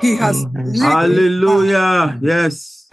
he has Hallelujah. Yes.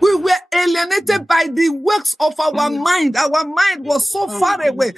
We were alienated by the works of our mind. Our mind was so far away.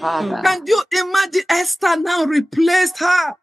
Can you imagine Esther now replaced her?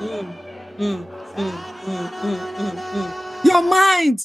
Mm, mm, mm, Your mind,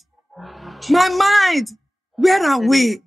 my mind, where are we?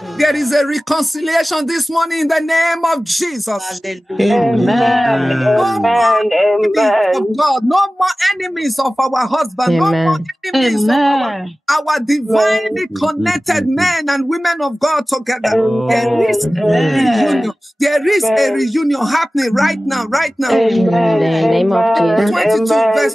There is a reconciliation this morning in the name of Jesus. Amen. No more Amen. enemies of God, no more enemies of our husband, no more Amen. of our, Amen. our divinely connected men and women of God together. There is a reunion. There is a reunion happening right now, right now. In the name of Jesus. 22, verse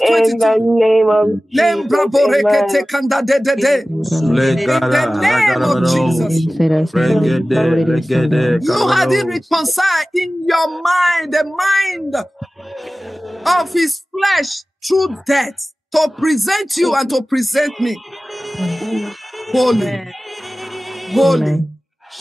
22. Lembra borekete kanda de de de. Legara, name of ragarabaros. Regede, regede, You had it karabaros. reconciled in your mind, the mind of his flesh through death to present you and to present me. Holy, holy. Amen.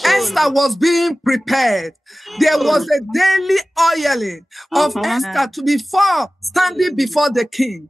Esther was being prepared. There was a daily oiling of Esther to before standing before the king.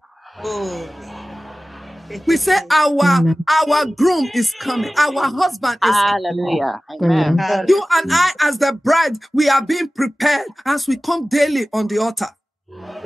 We say our our groom is coming, our husband is coming. Hallelujah. Amen. Amen. You and I, as the bride, we are being prepared as we come daily on the altar.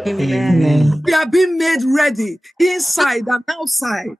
Amen. Amen. We are being made ready inside and outside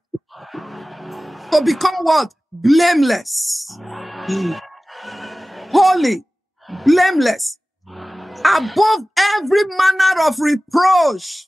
to become what? Blameless, holy, blameless, above every manner of reproach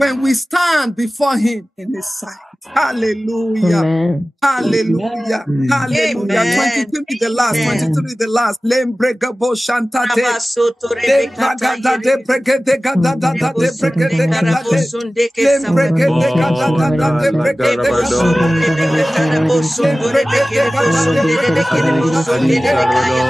when we stand before Him in His sight. Hallelujah. Amen. Hallelujah. Hallelujah. Amen. 23 the last. Amen. 23 the last. Lembregabo shantate. Rabasoto rebekata Lebragada de yere. bregede gada da da de bregede gada de. Karabosunde ke Lembregede sabate. gada da da de bregede gada Debosunde de. rebeke karabosunde rebeke rebosunde rebeke rebosunde rebekaya.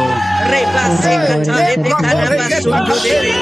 Rebase kata rebeka rabasunde rebe.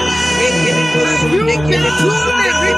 Eke rebosunde You've ke been rebosunde truly ke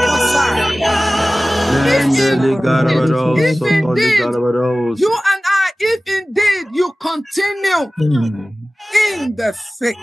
you and I, if indeed you continue in the faith,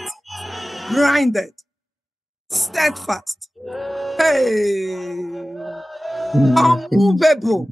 grinded, steadfast, hey, unmovable,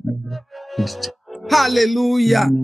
hallelujah,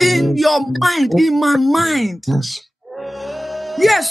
in your mind, in my mind.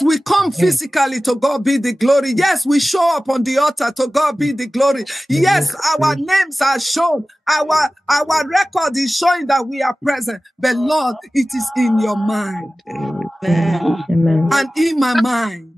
We come physically to God be the glory. Yes, we show up on the altar to God be the glory. Yes, our names are shown. Our our record is showing that we are present. But Lord, it is in your mind Amen. and in my mind.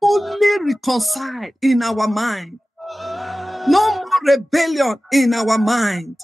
Fully reconciled in our mind. No more rebellion in our mind.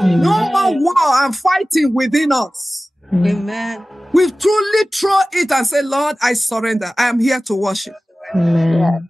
No more war and fighting within us. Amen. We truly throw it and say, Lord, I surrender. I am here to worship. Amen.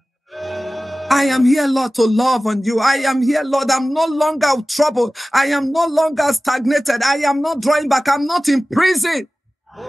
I am here, Lord, to love on you. I am here, Lord. I'm no longer troubled. I am no longer stagnated. I am not drawing back. I'm not in prison.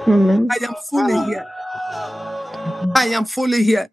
Amen. I am fully here. I am fully here.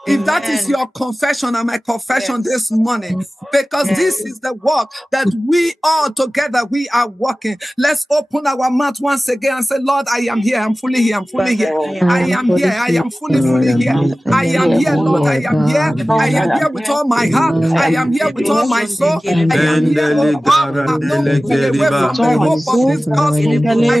If that is your confession and my confession Yes. this morning, because this is the work that we all together we are working. Let's open our mouth once again and say, Lord, I am here. I'm fully here. I'm fully here. I am here. I am fully, fully here. I am here, Lord. I am here. I am here with all my heart. I am here with all my soul. I am here, oh God. I'm not moving away from the hope of this gospel. I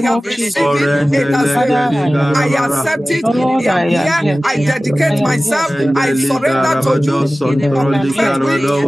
have received it. It has been. I accept it. I am here. I dedicate myself. I surrender to you. Our husband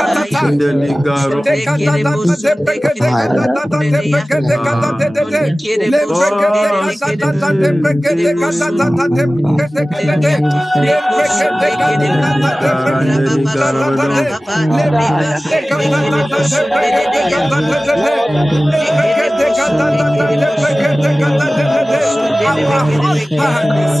is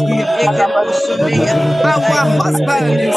here. Our husband is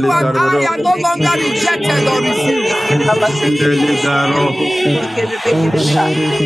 You and I are no longer rejected or refused.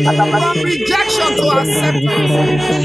From rejection to acceptance.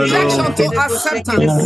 Rejection to acceptance.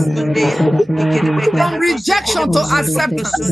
From rejection to acceptance.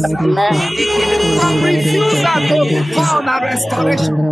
From refusal to call a restoration.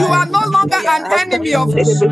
You are no longer an enemy of us. We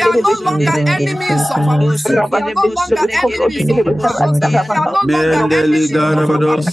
are no longer enemies of us. We are no longer enemies of us. We are no longer enemies of us.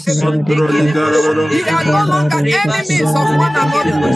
We are no longer enemies of one another.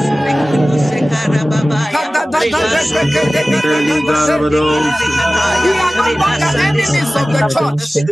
We are no longer enemies of the church.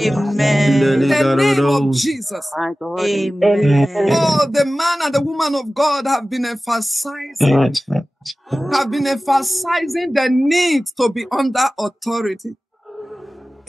Amen. The name of Jesus. Amen. Oh, the man and the woman of God have been emphasizing, have been emphasizing the need to be under authority.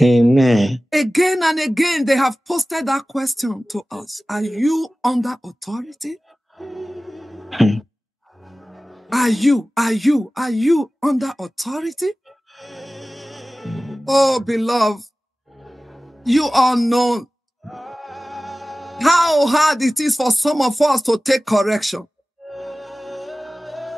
Amen. Again and again, they have posted that question to us Are you under authority? Hmm. Are you, are you, are you under authority? Oh, beloved, you all know how hard it is for some of us to take correction.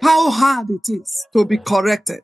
How hard it is to be corrected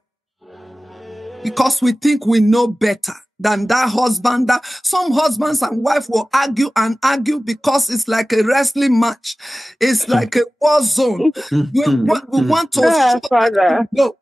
because we think we know better than that husband that some husbands and wife will argue and argue because it's like a wrestling match. It's hmm. like a war zone. Hmm. We, hmm. want- we want ah, to Yeah, show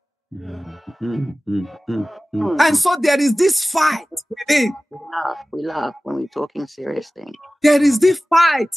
no. and so there is this fight within. We laugh. We laugh when we're talking serious things. there is this fight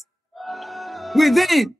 within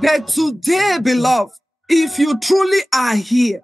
that today, beloved, if you truly are here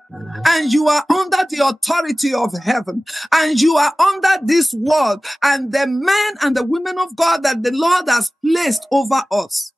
and you are under the authority of heaven and you are under this world and the men and the women of God that the Lord has placed over us,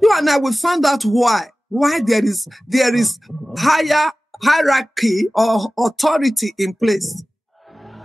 you and I will find out why. Why there is there is higher hierarchy or authority in place.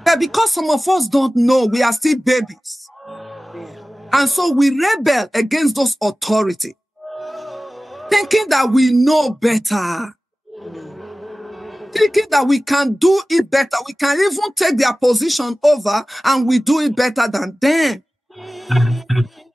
But because some of us don't know, we are still babies. And so we rebel against those authority, thinking that we know better. Thinking that we can do it better. We can even take their position over and we do it better than them.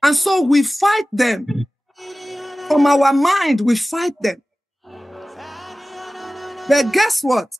And so we fight them. From our mind, we fight them. But guess what?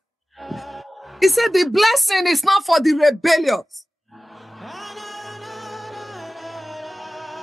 He said the blessing is not for the rebellious.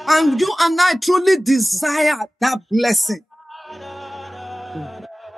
And you and I truly desire that blessing.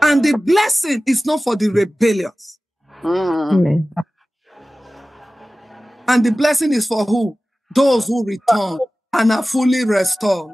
And the blessing is not for the rebellious. Mm. Amen. And the blessing is for who? Those who return and are fully restored.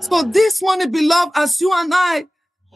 So this morning, beloved, as you and I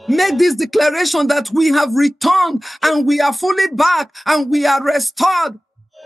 make this declaration that we have returned and we are fully back and we are restored,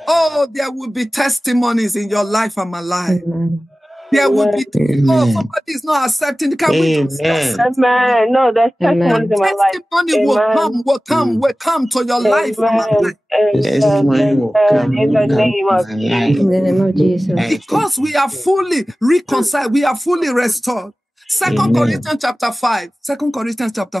oh, there will be testimonies in your life and my life. Amen. There will be, oh, Amen. somebody is not accepting. Can we just Amen. Amen. No, there's testimonies in my life. testimony will come, will come, will come to your life and my Amen. life. Testimony will come, In the name of to. In the name of Jesus. because we are fully reconciled, we are fully restored. Second Amen. Corinthians chapter 5. Second Corinthians chapter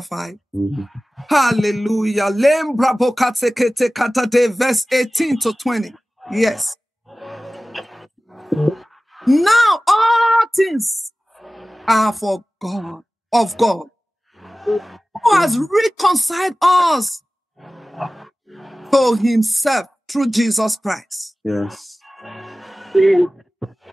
5. Mm-hmm. Hallelujah. Lembra bokatsekete katate, Verse 18 to 20. Yes. Now all things are for God, of God, who has reconciled us to himself through Jesus Christ. Yes.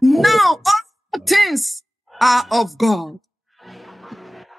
Now all things are of God,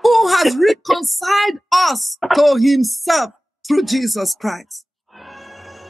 who has reconciled us to himself through Jesus Christ,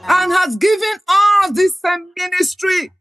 and has given us this same ministry,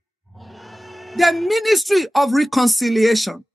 the ministry of reconciliation.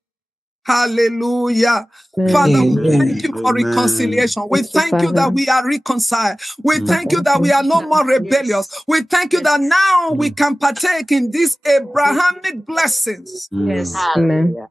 Hallelujah. Amen. Father, we thank you for reconciliation. We Thank you, that we are reconciled. We thank you that we are no more rebellious. We thank you that now we can partake in these Abrahamic blessings. Yes. Amen.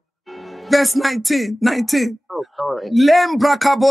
Verse 19, 19. Oh,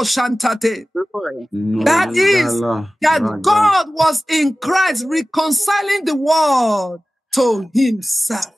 shantate. That is, that God was in Christ reconciling the world to himself,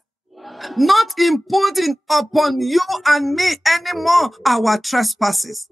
not imposing upon you and me anymore our trespasses.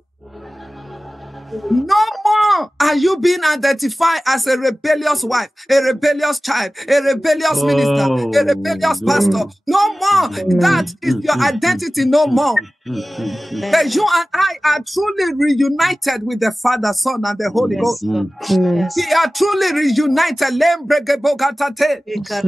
No more are you being identified as a rebellious wife, a rebellious child, a rebellious minister, a rebellious Oh, pastor. No more. That is your identity. No more. That you and I are truly reunited with the Father, Son, and the Holy Yes. Ghost. Amen. We are truly reunited. Lembrekebokatate.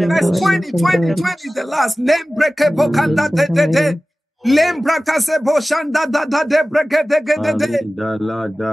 Verse 20, 20, 20, the last.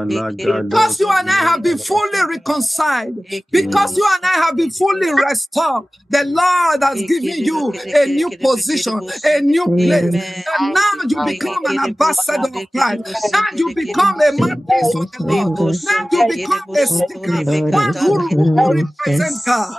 Because you and I have been fully reconciled, because you and I have been fully restored, the Lord has given you a new position, a new place. And now you become an ambassador of Christ. Now you become a mouthpiece of the Lord. Now you become a speaker, one who, who represents God.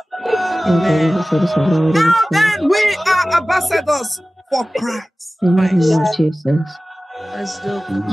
Now then, we are ambassadors for Christ. In the name Jesus.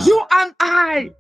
You and I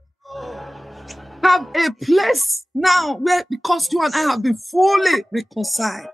have a place now where because you and I have been fully reconciled.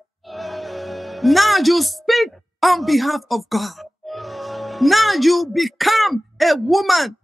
Now you speak on behalf of God. Now you become a woman,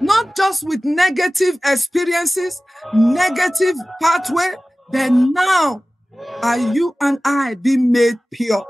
not just with negative experiences, negative pathway, but now are you and I being made pure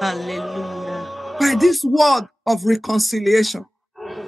Hallelujah. By this word of reconciliation.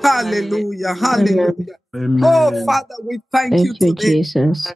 Hallelujah. Hallelujah. Oh, Father, we thank, you Thank you, today. Jesus.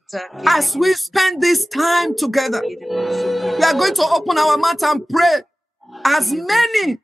As we spend this time together, we are going to open our mouth and pray. As many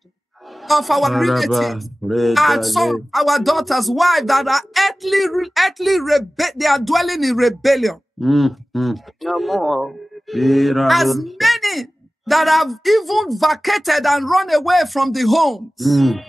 of our relatives, our sons, our daughters, wives that are earthly, earthly rebe- they are dwelling in rebellion. Mm-hmm. No more. As many that have even vacated and run away from the homes. Shame.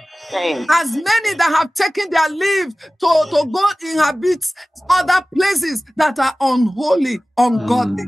As many that have taken their leave to, to go inhabit other places that are unholy, ungodly.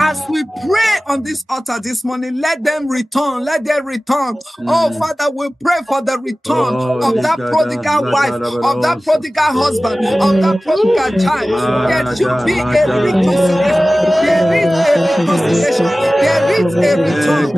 As we pray on this altar this morning, let them return. Let them return. Oh, Father, we pray for the return Oh, of that prodigal wife, of that prodigal husband, of that prodigal child. There should be a reconciliation. There is a reconciliation. There is a return.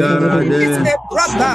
Is a brother.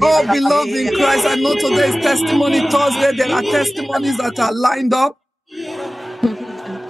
Oh, beloved in Christ, I know today is Testimony Thursday. There are testimonies that are lined up.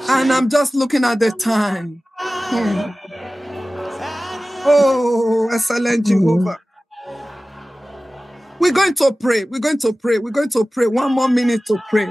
And I'm just looking at the time. Hmm. Oh, excellent Jehovah. We're going to pray. We're going to pray. We're going to pray. One more minute to pray.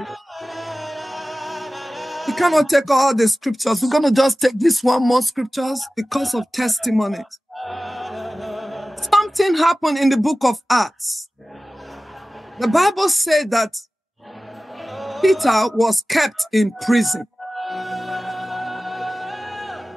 We cannot take all the scriptures. We're going to just take this one more scriptures because of testimonies. Something happened in the book of Acts. The Bible said that Peter was kept in prison.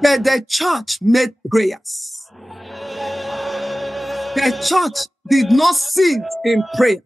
But the church made prayers. The church did not sit in prayer.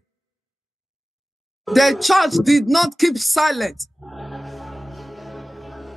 The church did not keep silent.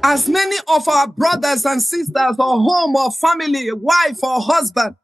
As many of our brothers and sisters, or home, or family, wife, or husband,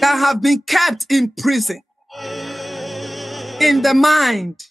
that have been kept in prison, in the mind,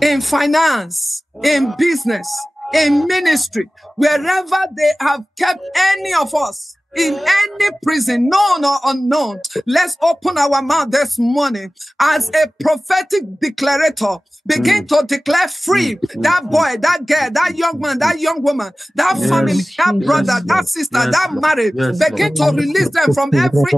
in finance, in business, in ministry, wherever they have kept any of us in any prison, known or unknown. Let's open our mouth this morning as a prophetic declarator. Begin to declare free that boy, that girl, that young man, that young woman, that family, that brother, that sister, that marriage. Yes, Begin to release them from every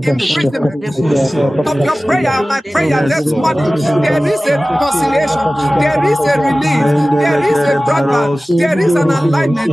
imprisonment. Of your prayer, my prayer this morning. There is a reconciliation, there is a release, there is a brother, there is an alignment.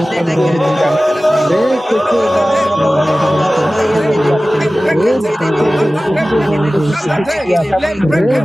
it, break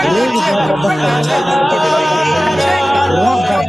Ini bisa berubah.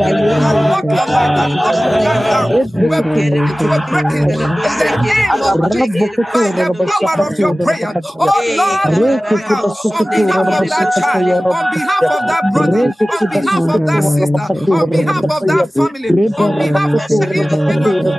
It, da, da, da, da, break it, break it, da, da, da, da. Lende legarabaros. Lende legarabaros. Ara legarabaros. Manda ligaros. power of your prayer. Oh Lord, on behalf of that child, on behalf of that brother, on behalf of that sister, on behalf of that family, on behalf of the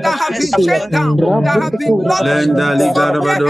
that have been shut down, that have been locked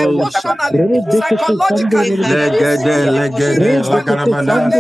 emotionally, psychologically. Legede legede legarabadas.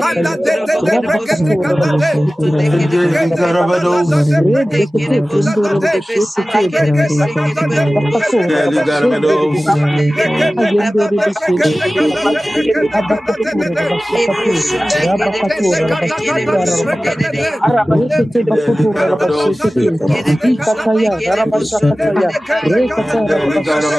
Lende ligarabados. Lende lagado barosa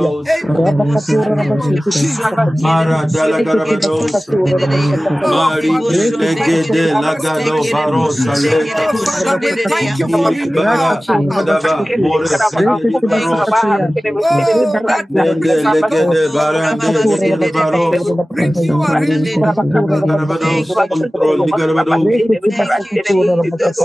le. Father, we thank you for the Bara daba more baros. Lende legede barande legede baros. bring you a release. Garabados. Control ligarabados.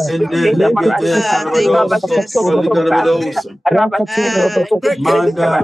Lende legede garabados. Control ligarabados. Manda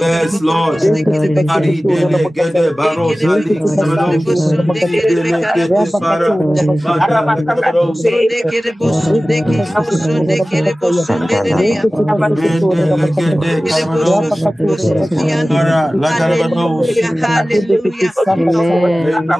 Yes, Lord. Ari dele gede baro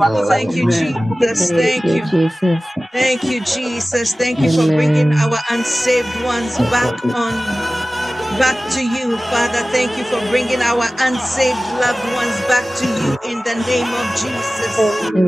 Hallelujah. Thank you, Jesus. Thank you. Thank you, Jesus. Thank you for bringing our unsaved ones back on back to you, Father. Thank you for bringing our unsaved loved ones back to you in the name of Jesus.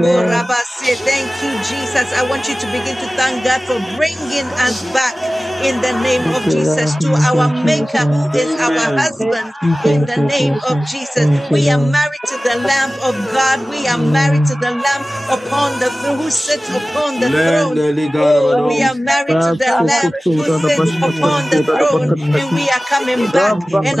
Oh, Rabba, say thank you, Jesus. I want you to begin to thank God for bringing us back in the name of Jesus to our Maker, who is our husband, in the name of Jesus. We are married to the Lamb of God. We are married to the Lamb upon the who sits upon the throne. Oh, we are married to the Lamb who sits upon the throne, and we are coming back, and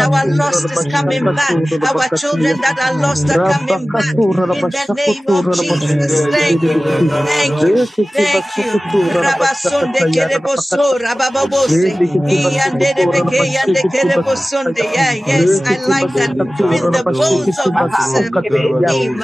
our lost is coming back. Our children that are lost are coming back in the name of Jesus. Thank you, thank you, thank you. Rabasonde kereboso, rabababose, iyanderebeke, yandekerebosonde. Yeah, yes, I like that. When the bones of Joseph came,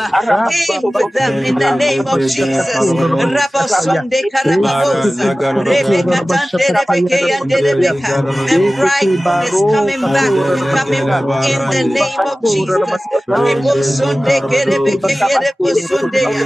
with them in the name of Jesus. Rabasonde karababosa, Rebecca tande rebeke yande rebeka, and bright is oh, coming back. We're coming in the name of Jesus. Rebosonde kerebeke yerebosonde ya,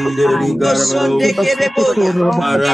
bosonde kereboya.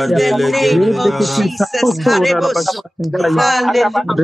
In the name of Jesus. Hareboso. Hallelujah.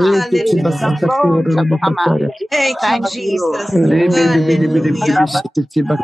Hallelujah. Thank you, Jesus. Hallelujah.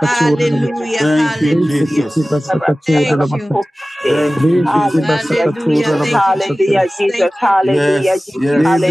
Hallelujah. Thank you, Hallelujah. Jesus. Thank you. Thank you, Hallelujah. Thank you, Hallelujah, Jesus. Jesus. Thank you. Hallelujah, Yes,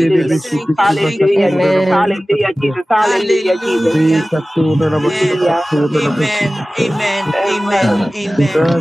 Hallelujah, yes. Jesus. Thank you. Thank Hallelujah, you. Jesus. Amen. Hallelujah, Jesus. Hallelujah, Jesus. Hallelujah. Amen. Hallelujah. Amen. Amen. Amen. Amen.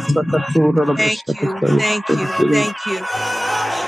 Thank you. Thank you. Thank you.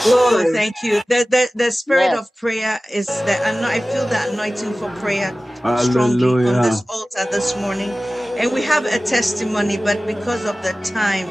Glory. thank you. The, the, the spirit Yes. of prayer is the ano- I feel the anointing for prayer strongly on Hallelujah. this altar this morning. And we have a testimony, but because of the time,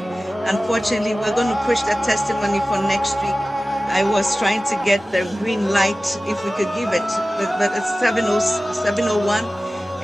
unfortunately, we're going to push the testimony for next week. I was trying to get the green light if we could give it, but, but it's 70, 701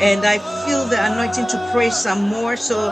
and I feel the anointing to pray some more. So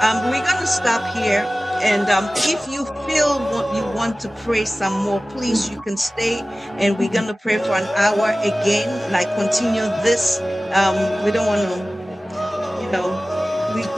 um, we're going to stop here. And um, if you feel what you want to pray some more, please, you can stay and we're going to pray for an hour again, like continue this. Um, we don't want to, you know,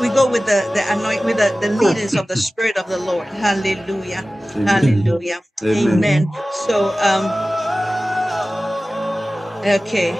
we, we go with the, the anoint with the, the leadings of the Spirit of the Lord. Hallelujah. Amen. Hallelujah. Amen. Amen. So, um, okay.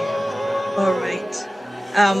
All right. Um,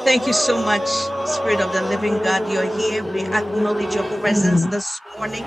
thank you so much, Spirit of the Living God. You're here. We acknowledge your presence this morning.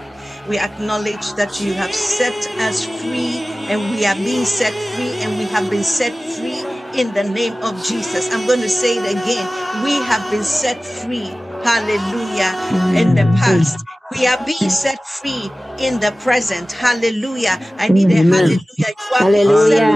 We acknowledge that you have set us free and we are being set free and we have been set free in the name of Jesus. I'm going to say it again. We have been set free. Hallelujah. In the past. We are being set free in the present. Hallelujah. I need a hallelujah. You are being set Hallelujah.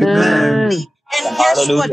Hallelujah. Free. And guess what?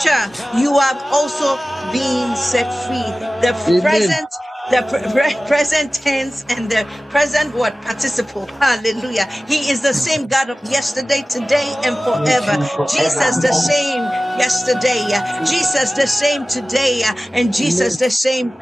Future, you have also been set free. The present, the pre- pre- present tense and the present what participle. Hallelujah. He is the same God of yesterday, today, and forever. Jesus the same yesterday. Jesus the same today, and Jesus the same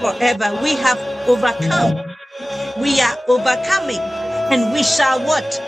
forever. We have overcome. We are overcoming, and we shall what?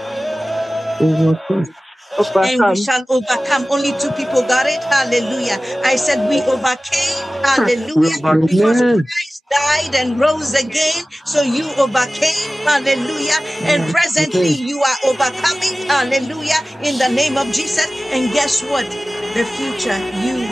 And we shall overcome. Only two people got it. Hallelujah. I said we overcame. Hallelujah. Because Christ died and rose again. So you overcame. Hallelujah. And presently you are overcoming. Hallelujah. In the name of Jesus. And guess what? The future you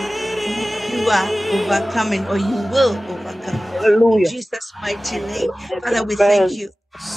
you are overcoming or you will overcome. Hallelujah. In. Jesus' mighty name. Father, we thank you.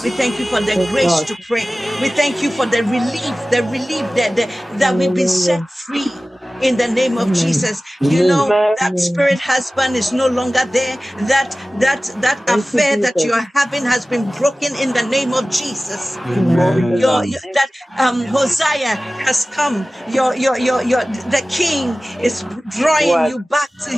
We thank you for the grace to pray. We thank you for the relief, the relief that, that, that we've been set free. in the name of Amen. Jesus. You know that spirit husband is no longer there. That that that affair that you are having has been broken in the name of Jesus. Your, your that um Hosea has come. Your your your your the king is drawing What? you back to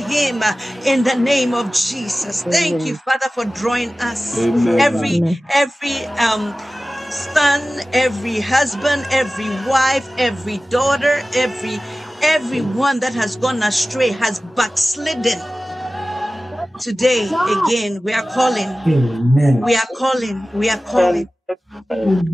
him uh, in the name of Jesus. Thank you, Father, for drawing us. Amen. Every Amen. Every um son, every husband, every wife, every daughter, every everyone that has gone astray has backslidden. Today again, we are calling, Amen. we are calling, we are calling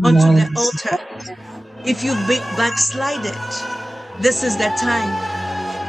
onto the altar. If you've been backslided, this is the time.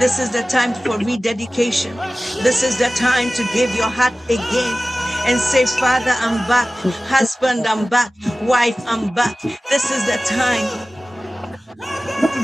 This is the time for rededication. This is the time to give your heart again and say, Father, I'm back. Husband, I'm back. Wife, I'm back. This is the time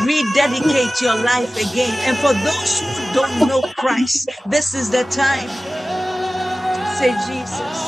rededicate your life again. And for those who don't know Christ, this is the time say, Jesus.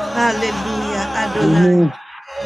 Hallelujah. Adonai.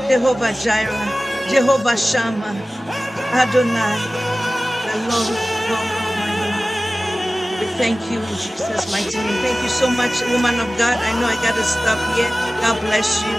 Jehovah Jireh. Jehovah Shammah. Adonai. The Lord. We thank you in Jesus' mighty name. Thank you so much, woman of God. I know I got to stop here. God bless you.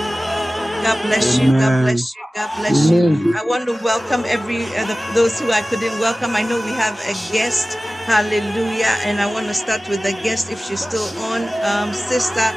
God bless you. God bless you. God bless you. I want to welcome every uh, the, those who I couldn't welcome. I know we have a guest. Hallelujah. And I want to start with the guest if she's still on. Um, Sister,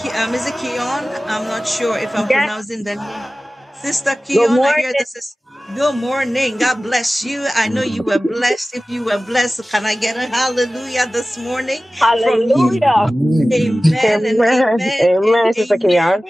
Ki- um, is it Keon? I'm not sure if I'm Yes. pronouncing the name. Sister Good Keon, I hear this is good morning. God bless you. I know you were blessed. If you were blessed, can I get a hallelujah this morning? Hallelujah. Amen and Amen. amen and Amen, Sister amen. Keon.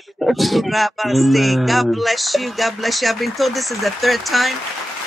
Rabba say, God bless you. God bless you. I've been told this is the third time.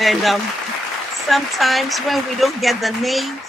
And um, sometimes when we don't get the names,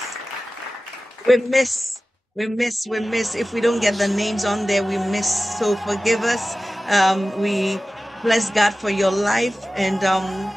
we miss. We miss. We miss. If we don't get the names on there, we miss. So forgive us. Um, we bless God for your life. And um,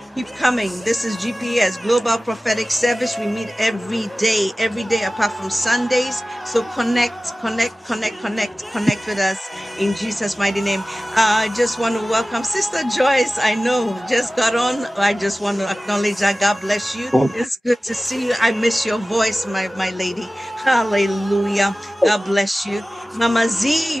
Keep coming. This is GPS Global Prophetic Service. We meet every day, every day apart from Sundays. So connect, connect, connect, connect, connect with us in Jesus' mighty name. Uh, I just want to welcome Sister Joyce. I know just got on. I just want to acknowledge that. God bless you. It's good to see you. I miss your voice, my, my lady. Hallelujah. God bless you. Mama Z,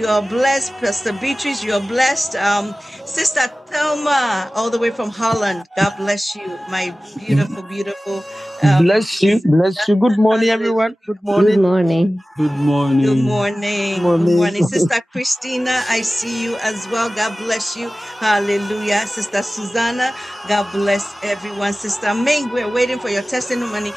you're blessed. Pastor Beatrice, you're blessed. Um, Sister Thelma, all the way from Holland. God bless you, my beautiful, beautiful. Um, Bless you, bless you. Good morning, everyone. Good morning. Good morning. Good morning. Good morning. Good morning. morning. Good Morning. morning. Sister Christina, I see you as well. God bless you. Hallelujah. Sister Susanna, God bless everyone. Sister Ming, we're waiting for your testimony.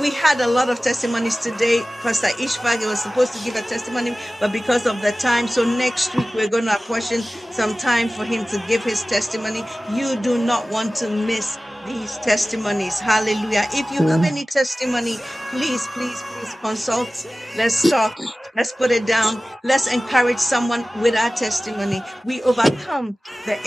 We had a lot of testimonies today. Pastor Ishfaq was supposed to give a testimony, but because of the time, so next week we're going to apportion some time for him to give his testimony. You do not want to miss these testimonies. Hallelujah. If you have any testimony, please, please, please consult. Let's talk. Let's put it down. Let's encourage someone with our testimony. We overcome the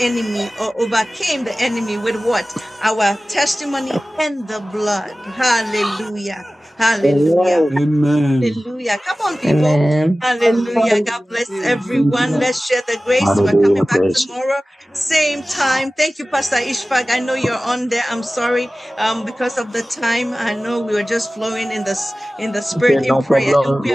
enemy or overcame the enemy with what? Our testimony and the blood. Hallelujah. Hallelujah. Amen. Hallelujah. Come on, people. Amen. Hallelujah. God bless everyone. Let's share the grace. We're coming back tomorrow, same time. Thank you, Pastor Ishfaq. I know you're on there. I'm sorry um, because of the time. I know we were just flowing in the in the spirit Okay, in no prayer. Problem, we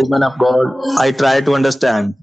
woman of God. I try to understand.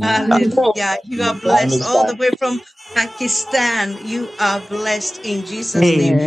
Hallelujah. You are blessed all the way from Pakistan. You are blessed in Jesus' name.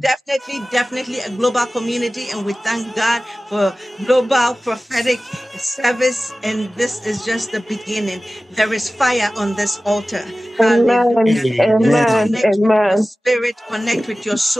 Definitely, definitely a global community. And we thank God for global prophetic service. And this is just the beginning. There is fire on this altar. Amen. Hallelujah. Amen. connect with your Amen. spirit, connect with your soul,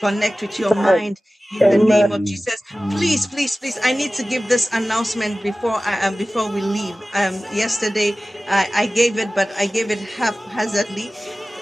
connect with your mind. In the name of Jesus, please, please, please. I need to give this announcement before I um, before we leave. Um, yesterday I, I gave it, but I gave it haphazardly.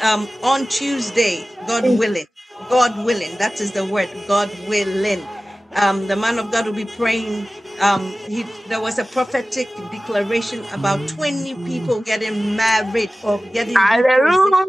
Um, on Tuesday, God willing, God willing. That is the word. God willing. Um, the man of God will be praying. Um, he, there was a prophetic declaration about 20 people getting married or getting Hallelujah.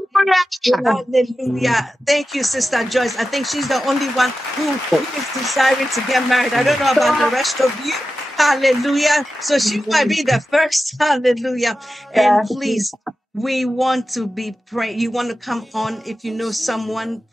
Hallelujah. Thank you, Sister Joyce. I think she's the only one who, who is desiring to get married. I don't know about the rest of you. Hallelujah. So she might be the first. Hallelujah. And please, we want to be praying. You want to come on if you know someone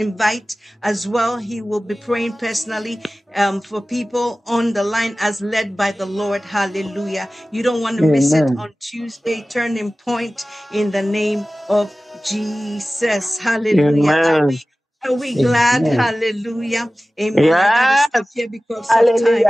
invite as well. He will be praying personally um, for people on the line as led by the Lord. Hallelujah. You don't want to miss it on Tuesday, turning point in the name of Jesus. Hallelujah. Are Amen. we are we glad? Amen. Hallelujah. Amen. I gotta stop here because of time.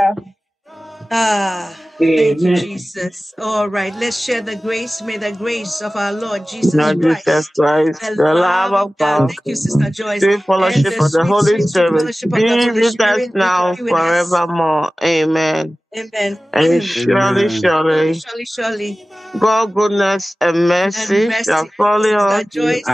Hallelujah. Ah, thank you, Jesus. All right, let's share the grace. May the grace of our Lord Jesus Lord Jesus Christ, Christ, the the love love of of God, God, thank you, Sister Joyce, sweet fellowship the of the Holy sweet, sweet Spirit fellowship be with us Spirit be now with us. forevermore. Amen. Amen. And surely, Amen. Surely, surely, surely, surely, God, goodness, and and mercy mercy. shall follow Sister us Joyce,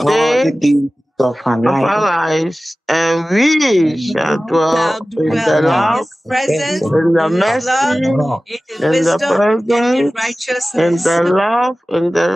All the days all the All the days days of our of our lives, and we shall now. dwell in the in love, His presence, in the love, mercy, in His in the wisdom, and in presence, in the love, in the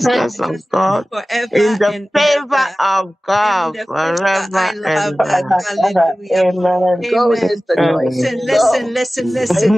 righteousness of God, forever in the favor ever. of In God the favor, I forever love and that. ever. Hallelujah. Amen. Go, Amen. Listen, listen, listen, listen.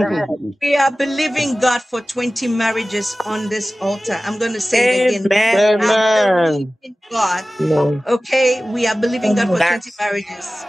We are believing God for 20 marriages on this altar. I'm going to say it again. Amen. are Amen. believing God. Amen. Okay, we are believing God for 20 marriages.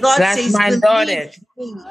God that's says, my believe daughter. me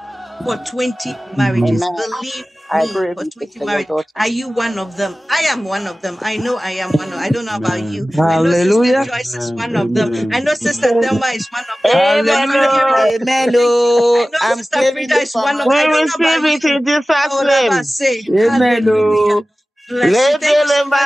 for 20 marriages. Amen. Believe I me agree for 20 marriages. Are you one of them? I am one of them. I know I am one of I don't know about you. Amen. I know Sister Joyce is one of them. I know Sister Thelma is one of them. Amen. Am I hearing oh. Amen. Oh. I Oh, know I'm Sister claiming Frida it is for one of We I don't know about receive it you. in Jesus' Oh, Rabba name. say, Amen. Oh. hallelujah. Bless you. Thank you so Lebele much,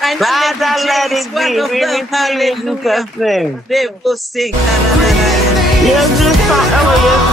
Pastor balande, Emma. riando robosi ande. Amen. I know Lady Father, J let is it one be. of We them. receive in Hallelujah. Jesus' name. They both say, "Karararaya." Yes, this song, oh, yes,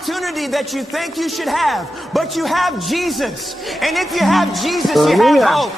opportunity that you think you should have, but you have Jesus. And if you have Jesus, you have hope.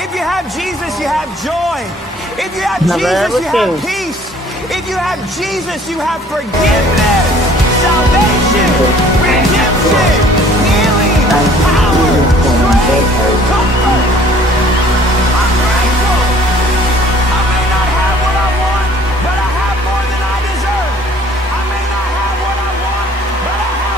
If you have Jesus, you have joy. If you have Jesus, you have peace. If you have Jesus, you have forgiveness, salvation, redemption, healing,